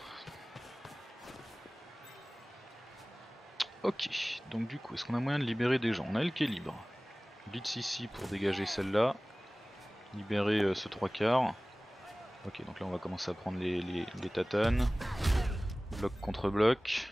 Ok, donc du coup, est-ce qu'on a moyen de libérer des gens? On a elle qui est libre. Blitz ici pour dégager celle-là. Libérer euh, ce trois quarts. Ok, donc là on va commencer à prendre les, les, les tatanes. Bloc contre bloc.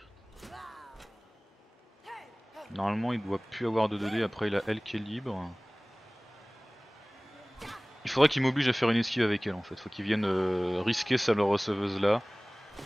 Normalement il doit plus avoir de 2D, après il a elle qui est libre. Il faudrait qu'il m'oblige à faire une esquive avec elle en fait, faut qu'il vienne euh, risquer sa receveuse là.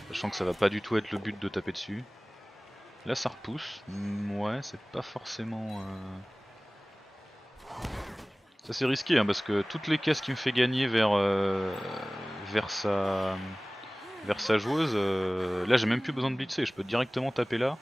Sachant que ça va pas du tout être le but de taper dessus. Là ça repousse, mm, ouais c'est pas forcément... Euh... Ça c'est risqué hein, parce que toutes les caisses qui me fait gagner vers, euh, vers, sa, vers sa joueuse, euh, là j'ai même plus besoin de blitzer, je peux directement taper là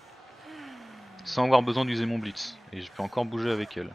sans avoir besoin d'user mon blitz. Et je peux encore bouger avec elle.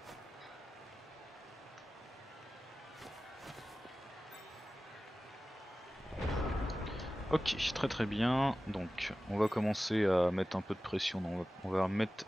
Ok, très très bien. Donc, on va commencer à mettre un peu de pression. on, va, mettre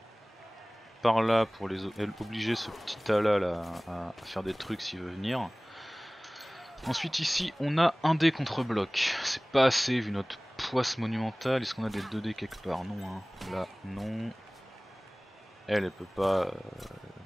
par là pour les obliger ce petit tas là, à, faire des trucs s'il veut venir. Ensuite ici on a un dé contre bloc. C'est pas assez vu notre poisse monumentale. Est-ce qu'on a des 2 dés quelque part? Non. Hein. Là non. Elle, elle peut pas. Euh,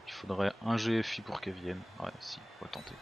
il faudrait un GFI pour qu'elle vienne. Ouais, si, on va tenter.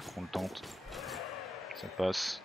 Faut le tente. Ça passe.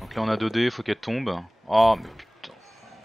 Donc là on a 2D, faut qu'elle tombe. Oh mais putain,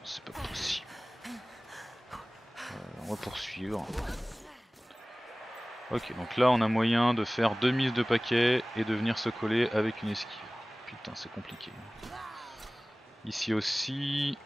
c'est pas possible. Euh, on va poursuivre. Ok, donc là on a moyen de faire deux mises de paquet et de venir se coller avec une esquive. Putain, c'est compliqué. Ici aussi.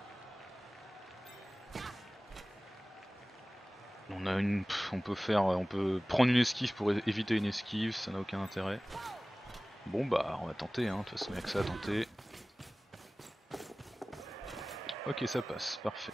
On peut faire, on peut prendre une esquive pour éviter une esquive, ça n'a aucun intérêt. Bon bah, on va tenter, hein. de toute façon il n'y a que ça à tenter. Ok, ça passe, parfait.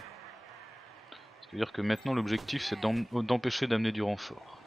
Ce qui veut dire que maintenant l'objectif c'est d'empêcher d'amener du renfort.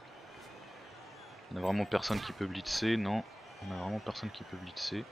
On a vraiment personne qui peut blitzer, non. On a vraiment personne qui peut blitzer.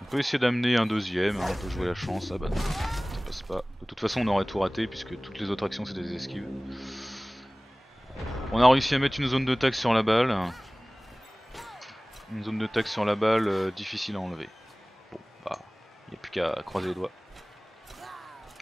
On peut essayer d'amener un deuxième, hein, on peut jouer la chance, ah bah non, passe. De toute façon on aurait tout raté puisque toutes les autres actions c'était des esquives. On a réussi à mettre une zone de taxe sur la balle. Une zone de taxe sur la balle euh, difficile à enlever. Bon bah, il n'y a plus qu'à croiser les doigts.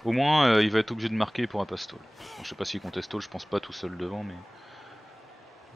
Au moins euh, il va être obligé de marquer pour un pas stall. je sais pas s'il compte stall, je pense pas tout seul devant mais...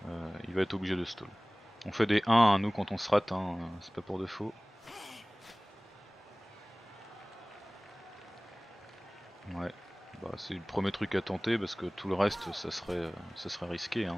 Euh, il va être obligé de stall. On fait des 1 à nous quand on se rate, hein, c'est pas pour de faux. Ouais, bah, c'est le premier truc à tenter parce que tout le reste ça serait, ça serait risqué. Hein.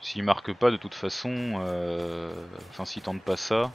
S'il marque pas de toute façon, euh, enfin s'il tente pas ça,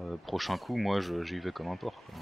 euh, prochain coup moi j'y vais comme un porc. Quoi.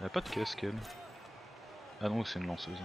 Elle a pas de casque elle. Ah non c'est une lanceuse.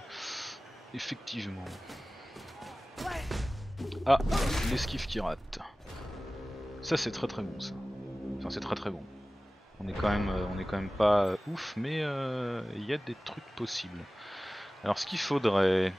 Effectivement. Ah, l'esquive qui rate. Ça c'est très très bon ça. Enfin c'est très très bon. On est quand même, euh, on est quand même pas euh, ouf, mais euh, il y a des trucs possibles. Alors ce qu'il faudrait...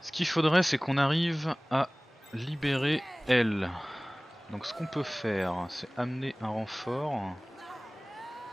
Ce qu'il faudrait c'est qu'on arrive à libérer elle. Donc ce qu'on peut faire, c'est amener un renfort.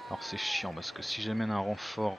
Alors c'est chiant parce que si j'amène un renfort...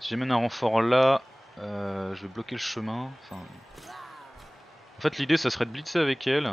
Si j'amène un renfort là, euh, je vais bloquer le chemin. En fait l'idée ça serait de blitzer avec elle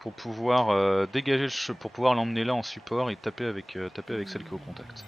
pour pouvoir euh, dégager le che pour pouvoir l'emmener là en support et taper avec, euh, taper avec celle qui est au contact.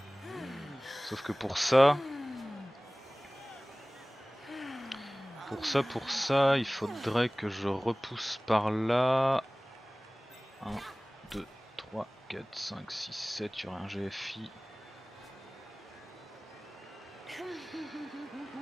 Sauf que pour ça, Pour ça, pour ça, il faudrait que je repousse par là. 1, 2, 3, 4, 5, 6, 7, il y aurait un GFI.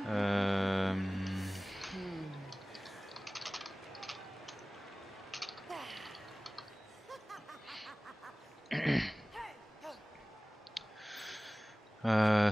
Euh...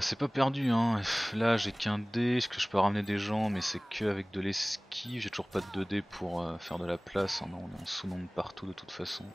c'est pas perdu hein, là j'ai qu'un dé, est-ce que je peux ramener des gens? Mais c'est que avec de l'esquive, j'ai toujours pas de 2 dés pour euh, faire de la place, hein, non, on est en sous-nombre partout de toute façon.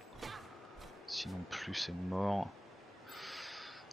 Sinon plus c'est mort.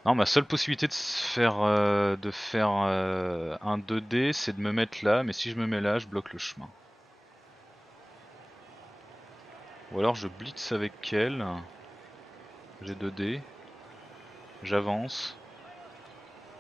Non ma seule possibilité de faire, euh, de faire un 2D c'est de me mettre là, mais si je me mets là je bloque le chemin. Ou alors je blitz avec elle, j'ai 2 dés, j'avance,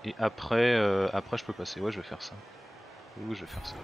et après, euh, après je peux passer. Ouais, je vais faire ça. Oui, je vais faire ça.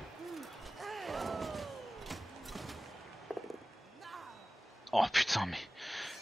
Oh putain, mais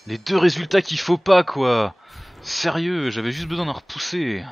les deux résultats qu'il faut pas quoi. Sérieux, j'avais juste besoin d'en repousser.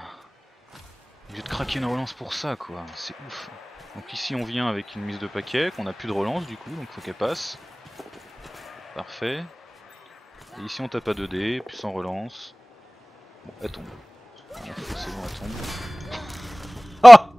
J'ai de craquer une relance pour ça quoi. C'est ouf. Donc ici on vient avec une mise de paquet, qu'on a plus de relance du coup, donc faut qu'elle passe. Parfait. Et ici on tape à 2D, puis sans relance. Bon, elle tombe. Elle. Ah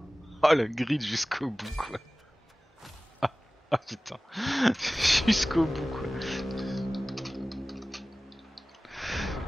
Oh la grille jusqu'au bout quoi. Ah, ah putain. jusqu'au bout quoi.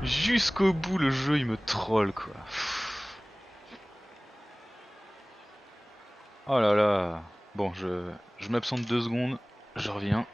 Jusqu'au bout le jeu il me troll quoi. Oh là là. Bon je m'absente deux secondes. Je reviens.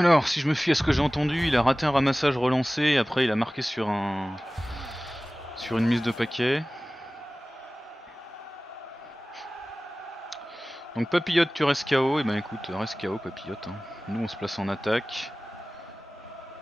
Alors, si je me fie à ce que j'ai entendu, il a raté un ramassage relancé, après il a marqué sur un... sur une mise de paquet. Donc papillote tu restes KO, et ben écoute, reste KO papillote. Hein. Nous on se place en attaque.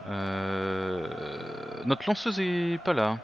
Euh... Notre lanceuse est pas là.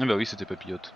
Eh bah oui c'était papillote.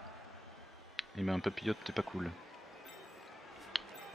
Et ben papillote t'es pas cool.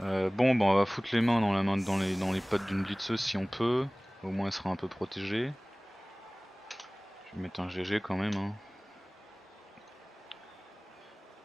Euh, bon, bah on va foutre les mains dans, la main, dans, les, dans les pattes d'une blitzeuse si on peut. Au moins elle sera un peu protégée. Je vais mettre un GG quand même. Hein.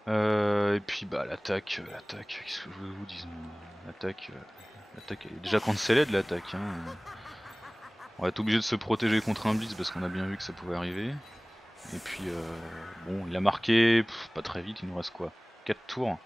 Euh, et puis bah l'attaque, euh, l'attaque, qu'est-ce que je vous dis L'attaque, euh, l'attaque est déjà cancellée de l'attaque. Hein. On va être obligé de se protéger contre un blitz parce qu'on a bien vu que ça pouvait arriver. Et puis bon, il a marqué, pas très vite, il nous reste quoi? 4 tours.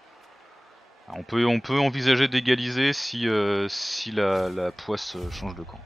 On peut, envisager d'égaliser si, si la, poisse change de camp.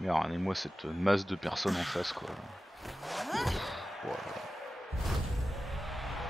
Mais regardez-moi cette masse de personnes en face quoi.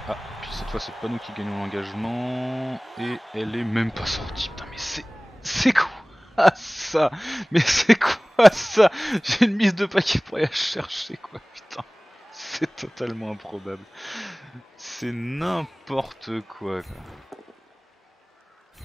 Ah, puis cette fois c'est pas nous qui gagnons l'engagement. Et elle est même pas sortie. Putain mais c'est... C'est quoi ça? Mais c'est quoi ça? J'ai une mise de paquet pour aller la chercher quoi, putain. C'est totalement improbable. C'est n'importe quoi. quoi.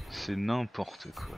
C'est n'importe quoi.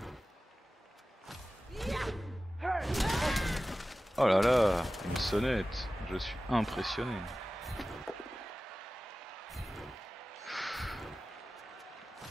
Oh là là, une sonnette. Je suis impressionné.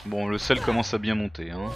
Bon, le sel commence à bien monter. Hein.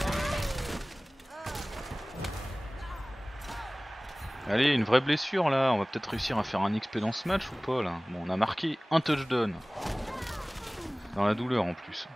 Allez, une vraie blessure là. On va peut-être réussir à faire un XP dans ce match ou pas là Bon, on a marqué un touchdown. Dans la douleur en plus.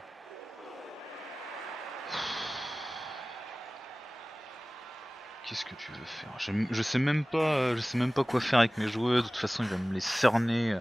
Qu'est-ce que tu veux faire? Je, sais même pas, je sais même pas quoi faire avec mes joueurs. De toute façon, il va me les cerner. Euh,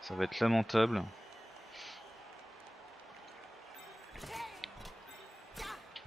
ça va être lamentable.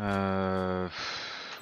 Euh...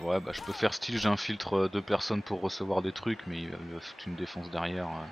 Ouais, bah je peux faire style, j'infiltre euh, deux personnes pour recevoir des trucs, mais il va, foutre une défense derrière. Euh,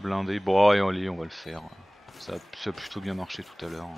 blindé. Bon, allez, on va le faire. Ça a, plutôt bien marché tout à l'heure.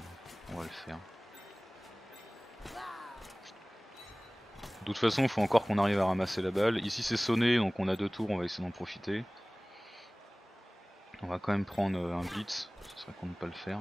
On va le faire. De toute façon, il faut encore qu'on arrive à ramasser la balle. Ici c'est sonné, donc on a deux tours, on va essayer d'en profiter. On va quand même prendre euh, un blitz, ce serait con de pas le faire.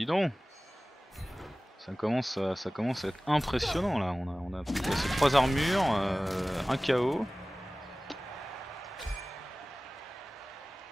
Dis donc ça commence, à, être impressionnant là, on a, on a passé 3 armures, euh, un KO.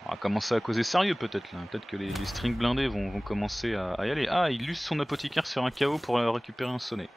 On va commencer à causer sérieux peut-être là, peut-être que les, strings blindés vont, commencer à, y aller. Ah, il use son apothicaire sur un KO pour récupérer un sonnet.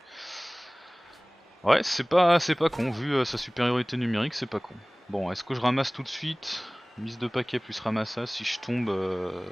Ouais, c'est pas, pas con, vu euh, sa supériorité numérique, c'est pas con. Bon, est-ce que je ramasse tout de suite? Mise de paquet plus ramassage, si je tombe... Euh,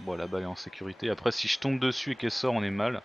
Bon, la balle est en sécurité. Après, si je tombe dessus et qu'elle sort, on est mal.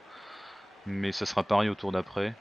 Mais ça sera pareil au tour d'après.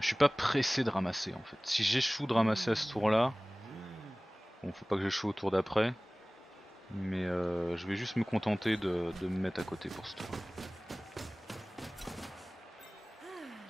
Je suis pas pressé de ramasser en fait. Si j'échoue de ramasser à ce tour là, bon faut pas que j'échoue au tour d'après, mais euh, je vais juste me contenter de, me mettre à côté pour ce tour.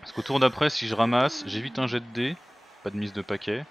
Parce qu'au tour d'après si je ramasse, j'évite un jet de dés, pas de mise de paquet,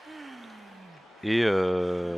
et, euh,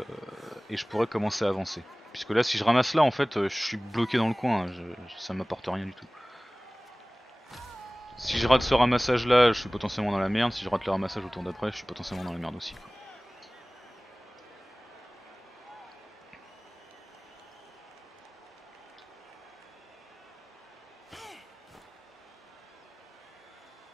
et je pourrais commencer à avancer. Puisque là si je ramasse là en fait euh, je suis bloqué dans le coin, hein, ça m'apporte rien du tout. Si je rate ce ramassage là, je suis potentiellement dans la merde, si je rate le ramassage au tour d'après, je suis potentiellement dans la merde aussi.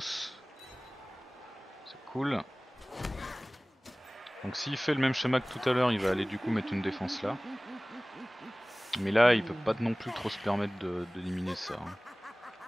C'est cool. Donc s'il fait le même schéma que tout à l'heure, il va aller du coup mettre une défense là. Mais là, il peut pas non plus trop se permettre d'éliminer ça. Hein.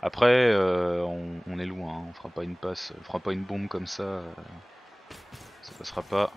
Après, euh, on, est loin, hein. on fera pas une passe, on fera pas une bombe comme ça. Euh, ça passera pas.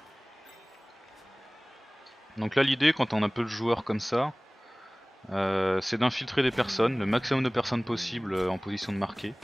Donc là, l'idée, quand on a peu de joueurs comme ça, euh, c'est d'infiltrer des personnes, le maximum de personnes possible en position de marquer.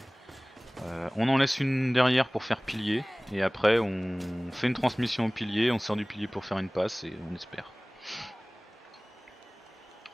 Euh, on en laisse une derrière pour faire pilier, et après on fait une transmission au pilier, on sort du pilier pour faire une passe, et on espère.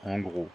En gros.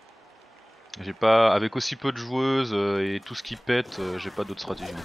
J'ai pas, avec aussi peu de joueuses et tout ce qui pète, j'ai pas d'autre stratégie en.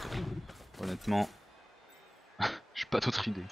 Honnêtement, j'ai pas d'autre idée.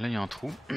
Là il y a un trou.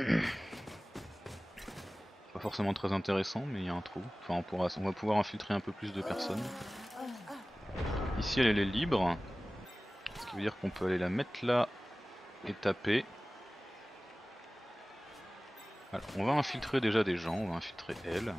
Pas forcément très intéressant mais il y a un trou. Enfin on, pourra, on va pouvoir infiltrer un peu plus de personnes. Ici elle, est libre. Ce qui veut dire qu'on peut aller la mettre là et taper. On va infiltrer déjà des gens, on va infiltrer elle.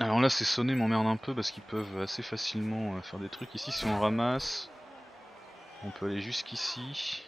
Alors là ces sonnets m'emmerdent un peu parce qu'ils peuvent assez facilement euh, faire des trucs. Ici si on ramasse, on peut aller jusqu'ici.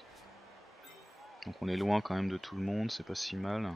Donc on est loin quand même de tout le monde, c'est pas si mal.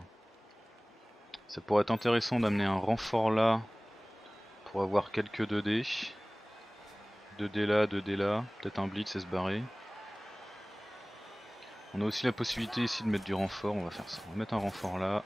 Ça pourrait être intéressant d'amener un renfort là pour avoir quelques 2D. 2D là, 2D là, peut-être un blitz et se barrer. On a aussi la possibilité ici de mettre du renfort, on va faire ça. On va mettre un renfort là.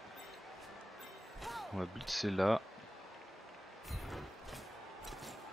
On va blitzer là.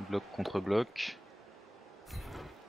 Bloc contre bloc.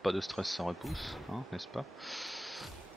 Pas de stress, ça repousse, hein, n'est-ce pas?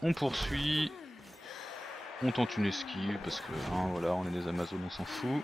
On poursuit. On tente une esquive parce que hein, voilà, on est des Amazones, on s'en fout.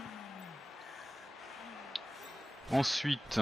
Ensuite,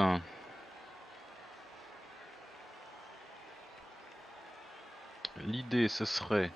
l'idée ce serait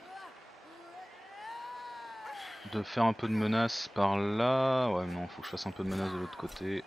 de faire un peu de menace par là. Ouais, non, faut que je fasse un peu de menace de l'autre côté.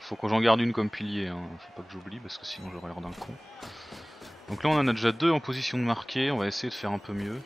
Faut que j'en garde une comme pilier, hein. faut pas que j'oublie parce que sinon j'aurais l'air d'un con. Donc là on en a déjà deux en position de marquer, on va essayer de faire un peu mieux.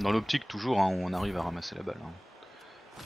Dans l'optique toujours, hein, on arrive à ramasser la balle. Hein.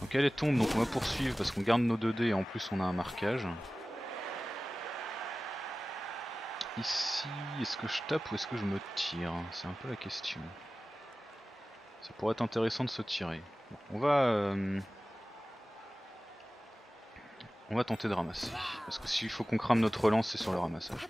Donc elle est tombe, donc on va poursuivre parce qu'on garde nos 2D et en plus on a un marquage. Ici, est-ce que je tape ou est-ce que je me tire C'est un peu la question. Ça pourrait être intéressant de se tirer. on va... Euh, on va tenter de ramasser. Parce que s'il faut qu'on crame notre relance, c'est sur le ramassage.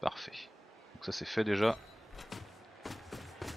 Parfait. Donc ça c'est fait déjà.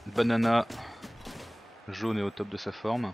Banana jaune est au top de sa forme.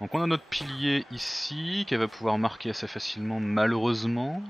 Donc on a notre pilier ici, qu'elle va pouvoir marquer assez facilement malheureusement.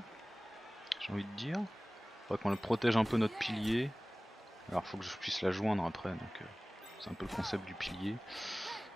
J'ai envie de dire. Faudrait qu'on le protège un peu notre pilier. Alors faut que je puisse la joindre après, donc euh, c'est un peu le concept du pilier.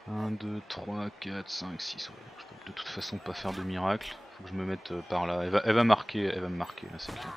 1, 2, 3, 4, 5, 6. je peux de toute façon pas faire de miracle. Faut que je me mette euh, par là. Elle va, marquer, elle va me marquer là, c'est clair.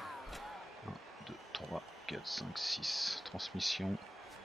1, 2, 3, 4, 5, 6. Transmission.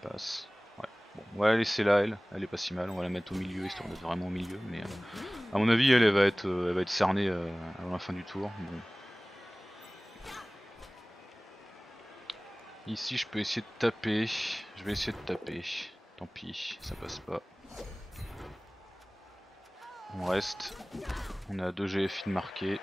Passe. Ouais. Bon, on va la laisser là, elle. Elle est pas si mal. On va la mettre au milieu, histoire d'être vraiment au milieu. Mais euh, à mon avis, elle, elle, va être, euh, elle va être cernée avant la fin du tour. Bon. Ici, je peux essayer de taper. Je vais essayer de taper. Tant pis, ça passe pas. On reste. On a deux GFI de marqués.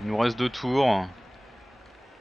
Il nous reste deux tours.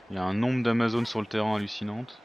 Il y a un nombre d'Amazones sur le terrain hallucinante.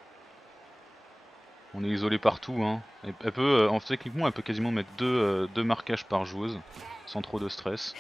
On est isolé partout. Hein. Elle peut, euh, en fait, techniquement, elle peut quasiment mettre deux, euh, deux marquages par joueuse, sans trop de stress.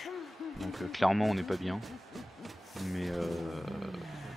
Donc euh, clairement, on n'est pas bien. Mais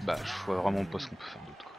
bah, je vois vraiment pas ce qu'on peut faire d'autre.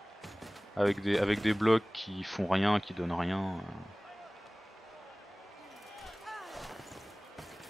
Avec des, avec des blocs qui font rien, qui donnent rien.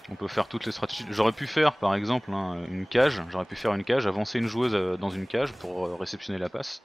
On peut faire toutes les stratégies. J'aurais pu faire par exemple hein, une cage, j'aurais pu faire une cage, avancer une joueuse euh, dans une cage pour euh, réceptionner la passe.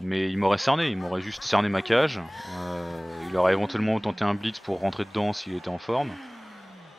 Mais il m'aurait cerné, il m'aurait juste cerné ma cage. Euh, il aurait éventuellement tenté un blitz pour rentrer dedans s'il était en forme.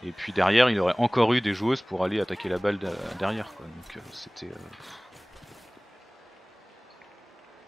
Et puis derrière, il aurait encore eu des joueuses pour aller attaquer la balle derrière.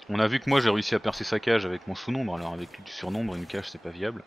On a vu que moi j'ai réussi à percer sa cage avec mon sous-nombre, alors avec du surnombre, une cage c'est pas viable.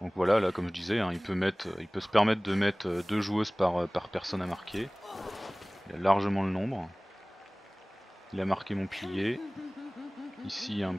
Donc voilà, là comme je disais, hein, il, peut se permettre de mettre euh, deux joueuses par, euh, par personne à marquer. Il a largement le nombre. Il a marqué mon pilier. Ici un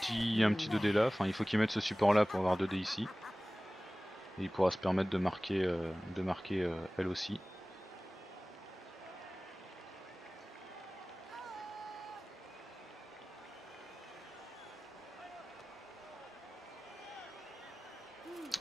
petit, un petit 2D là, enfin il faut qu'il mette ce support là pour avoir 2D ici. Et il pourra se permettre de marquer, euh, de marquer elle aussi.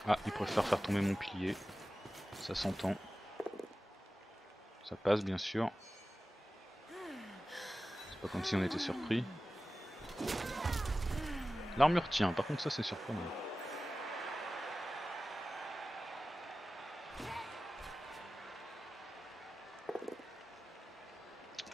Ah, il préfère faire tomber mon pilier. Ça s'entend. Ça passe bien sûr. C'est pas comme si on était surpris. L'armure tient, par contre ça c'est surprenant.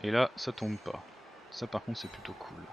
Et là, ça tombe pas. Ça par contre c'est plutôt cool.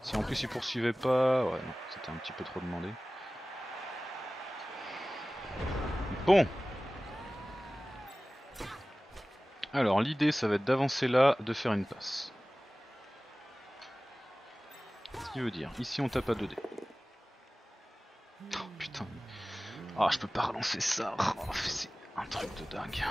Si en plus il poursuivait pas... Ouais non, c'était un petit peu trop demandé. Bon Alors l'idée ça va être d'avancer là, de faire une passe. Ce qui veut dire, ici on tape à 2D. Oh putain. Ah je peux pas relancer ça. Oh, c'est un truc de dingue.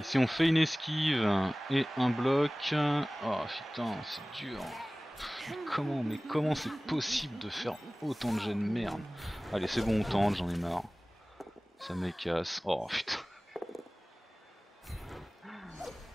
Ici on fait une esquive et un bloc. Oh putain, c'est dur. Comment, mais comment c'est possible de faire autant de jets de merde Allez c'est bon on tente, j'en ai marre. Ça m'écasse. Oh putain.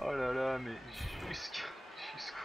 Oh là là, mais jusqu'au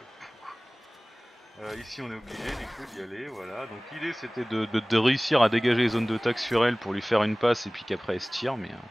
bout. Euh, ici on est obligé du coup d'y aller, voilà. Donc l'idée c'était de, réussir à dégager les zones de taxe sur elle pour lui faire une passe et puis qu'après elle se tire, mais euh,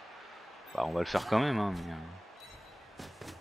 bah, on va le faire quand même. Hein, mais, euh,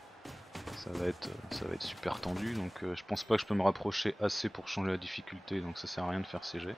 ça va être ça va être super tendu donc je pense pas que je peux me rapprocher assez pour changer la difficulté donc ça sert à rien de faire CG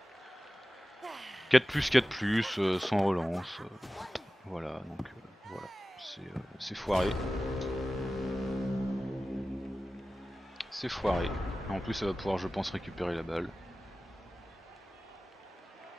4 plus 4 plus sans relance voilà donc voilà c'est foiré C'est foiré. En plus, ça va pouvoir, je pense, récupérer la balle.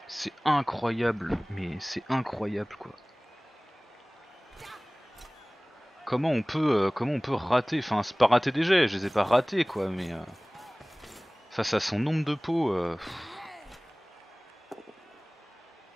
C'est incroyable, mais c'est incroyable quoi. Comment on peut, euh, comment on peut rater Enfin, c'est pas rater des je les ai pas ratés quoi, mais euh, face à son nombre de pots. Euh,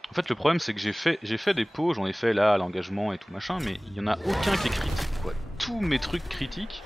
en fait, le problème c'est que j'ai fait, des pots, j'en ai fait là l'engagement et tout machin, mais il y en a aucun qui est critique quoi. Tous mes trucs critiques,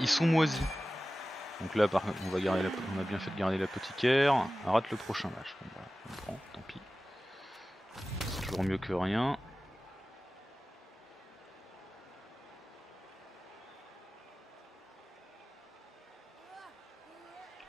ils sont moisis. Donc là, on, va on a bien fait de garder l'apothicaire. Rate le prochain match. On prend, tant pis. C'est toujours mieux que rien.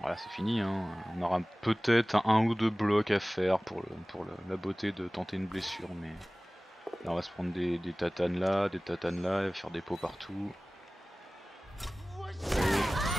Voilà, c'est fini. Hein. On aura peut-être un, ou deux blocs à faire pour, pour la beauté de tenter une blessure. Mais là, on va se prendre des, des tatanes là, des tatanes là, faire des pots partout.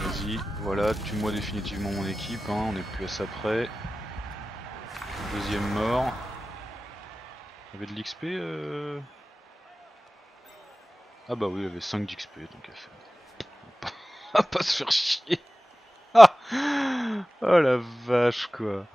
Vas-y, voilà, tue-moi définitivement mon équipe, hein, on est plus à ça près. Deuxième mort. Il y avait de l'XP euh... Ah bah oui, il y avait 5 d'XP, donc à faire. On va pas se faire chier. Oh la vache quoi.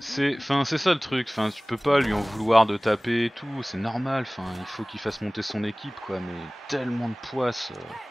C'est enfin c'est ça le truc, tu peux pas lui en vouloir de taper et tout, c'est normal, il faut qu'il fasse monter son équipe quoi, mais tellement de poisse. Euh.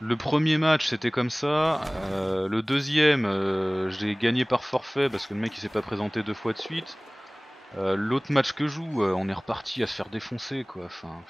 Le premier match c'était comme ça, euh, le deuxième euh, j'ai gagné par forfait parce que le mec il s'est pas présenté deux fois de suite. L'autre match que joue, on est reparti à se faire défoncer quoi, enfin...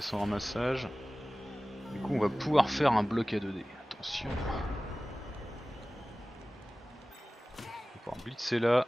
son ramassage. Du coup, on va pouvoir faire un bloc à 2D. Attention. On va pouvoir blitzer là.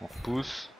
On repousse.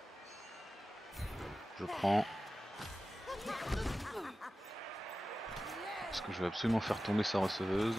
Je prends. Parce que je vais absolument faire tomber sa receveuse.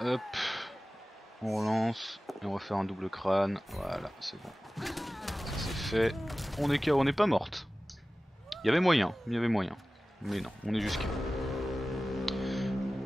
Hop. On relance va faire un double crâne. Voilà, c'est bon. C'est fait. On est on n'est pas morte. Il y avait moyen, il y avait moyen. Mais non, on est jusqu'à.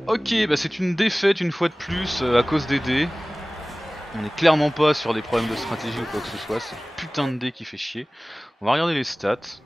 Ok, bah c'est une défaite une fois de plus euh, à cause des dés. On est clairement pas sur des problèmes de stratégie ou quoi que ce soit, c'est putain de dés qui fait chier. On va regarder les stats.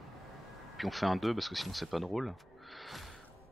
Puis on fait un 2 parce que sinon c'est pas drôle.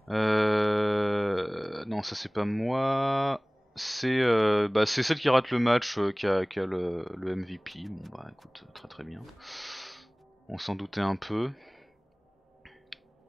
Euh... Non, ça c'est pas moi c'est euh, bah, celle qui rate le match euh, qui, a, le, MVP. Bon bah écoute, très très bien. On s'en doutait un peu.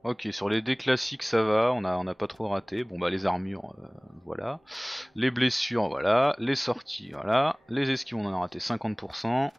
Ok, sur les dés classiques ça va, on a, on a pas trop raté. Bon bah les armures, euh, voilà. Les blessures, voilà. Les sorties, voilà. Les esquives, on en a raté 50%.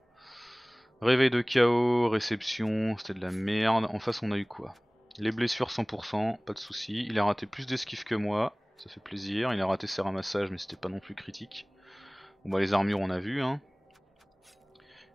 Réveil de chaos, réception, c'était de la merde. En face on a eu quoi? Les blessures 100%, pas de soucis. Il a raté plus d'esquives que moi, ça fait plaisir. Il a raté ses ramassages mais c'était pas non plus critique. Bon bah les armures on a vu hein.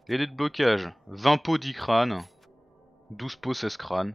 Les dés de blocage, 20 pots 10 crânes, 12 pots 16 crânes.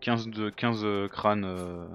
15, de, 15 euh, crânes euh,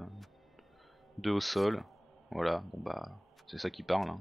de au sol. Voilà, bon bah c'est ça qui parle. Hein.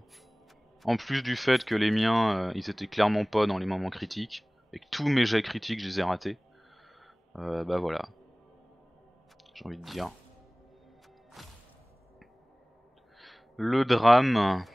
En plus du fait que les miens, euh, ils étaient clairement pas dans les moments critiques, et que tous mes jets critiques je les ai ratés. bah voilà. J'ai envie de dire. Le drame.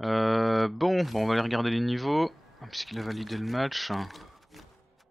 bon, bon, on va aller regarder les niveaux, puisqu'il a validé le match.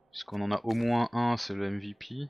Puisqu'on en a au moins un, c'est le MVP.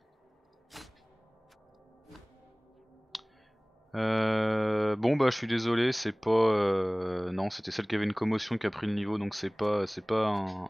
Euh, bon bah je suis désolé, c'est pas... Euh, non, c'était celle qui avait une commotion qui a pris le niveau, donc c'est pas c'est pas un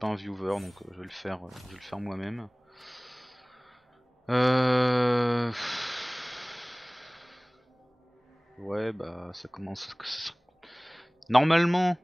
pas un viewer, donc euh, je vais le faire je vais le faire moi-même. Ouais bah ça commence... Normalement,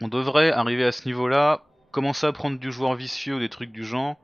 on devrait arriver à ce niveau-là commencer à prendre du joueur vicieux ou des trucs du genre,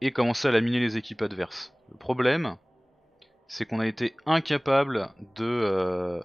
et commencer à laminer les équipes adverses. Le problème, c'est qu'on a été incapable de, euh,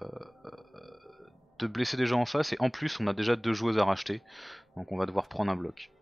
de blesser des gens en face, et en plus on a déjà deux joueuses à racheter, donc on va devoir prendre un bloc.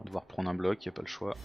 On va devoir prendre un bloc, il a pas le choix.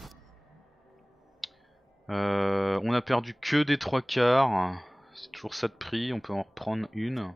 Euh, on a perdu que des trois quarts, c'est toujours ça de prix, on peut en reprendre une.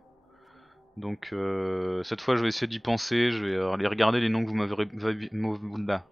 Donc euh, cette fois je vais essayer d'y penser, je vais euh, aller regarder les noms que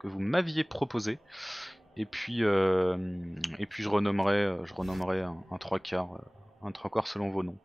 vous m'aviez proposés. Et puis, et puis je renommerai, je renommerai un, 3 quarts, un 3 quarts selon vos noms.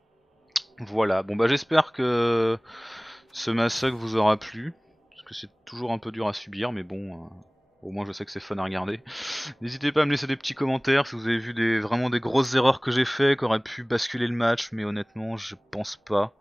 Voilà, bon bah j'espère que ce massacre vous aura plu, parce que c'est toujours un peu dur à subir, mais bon, au moins je sais que c'est fun à regarder. N'hésitez pas à me laisser des petits commentaires si vous avez vu des, vraiment des grosses erreurs que j'ai fait, qui auraient pu basculer le match, mais honnêtement je pense pas.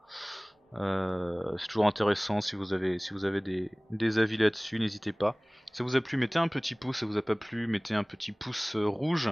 Euh, c'est toujours intéressant si vous avez, si vous avez des, des avis là-dessus, n'hésitez pas. Si ça vous a plu, mettez un petit pouce, si ça vous a pas plu, mettez un petit pouce euh, rouge.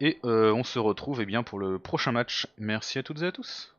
Et euh, on se retrouve eh bien, pour le prochain match. Merci à toutes et à tous.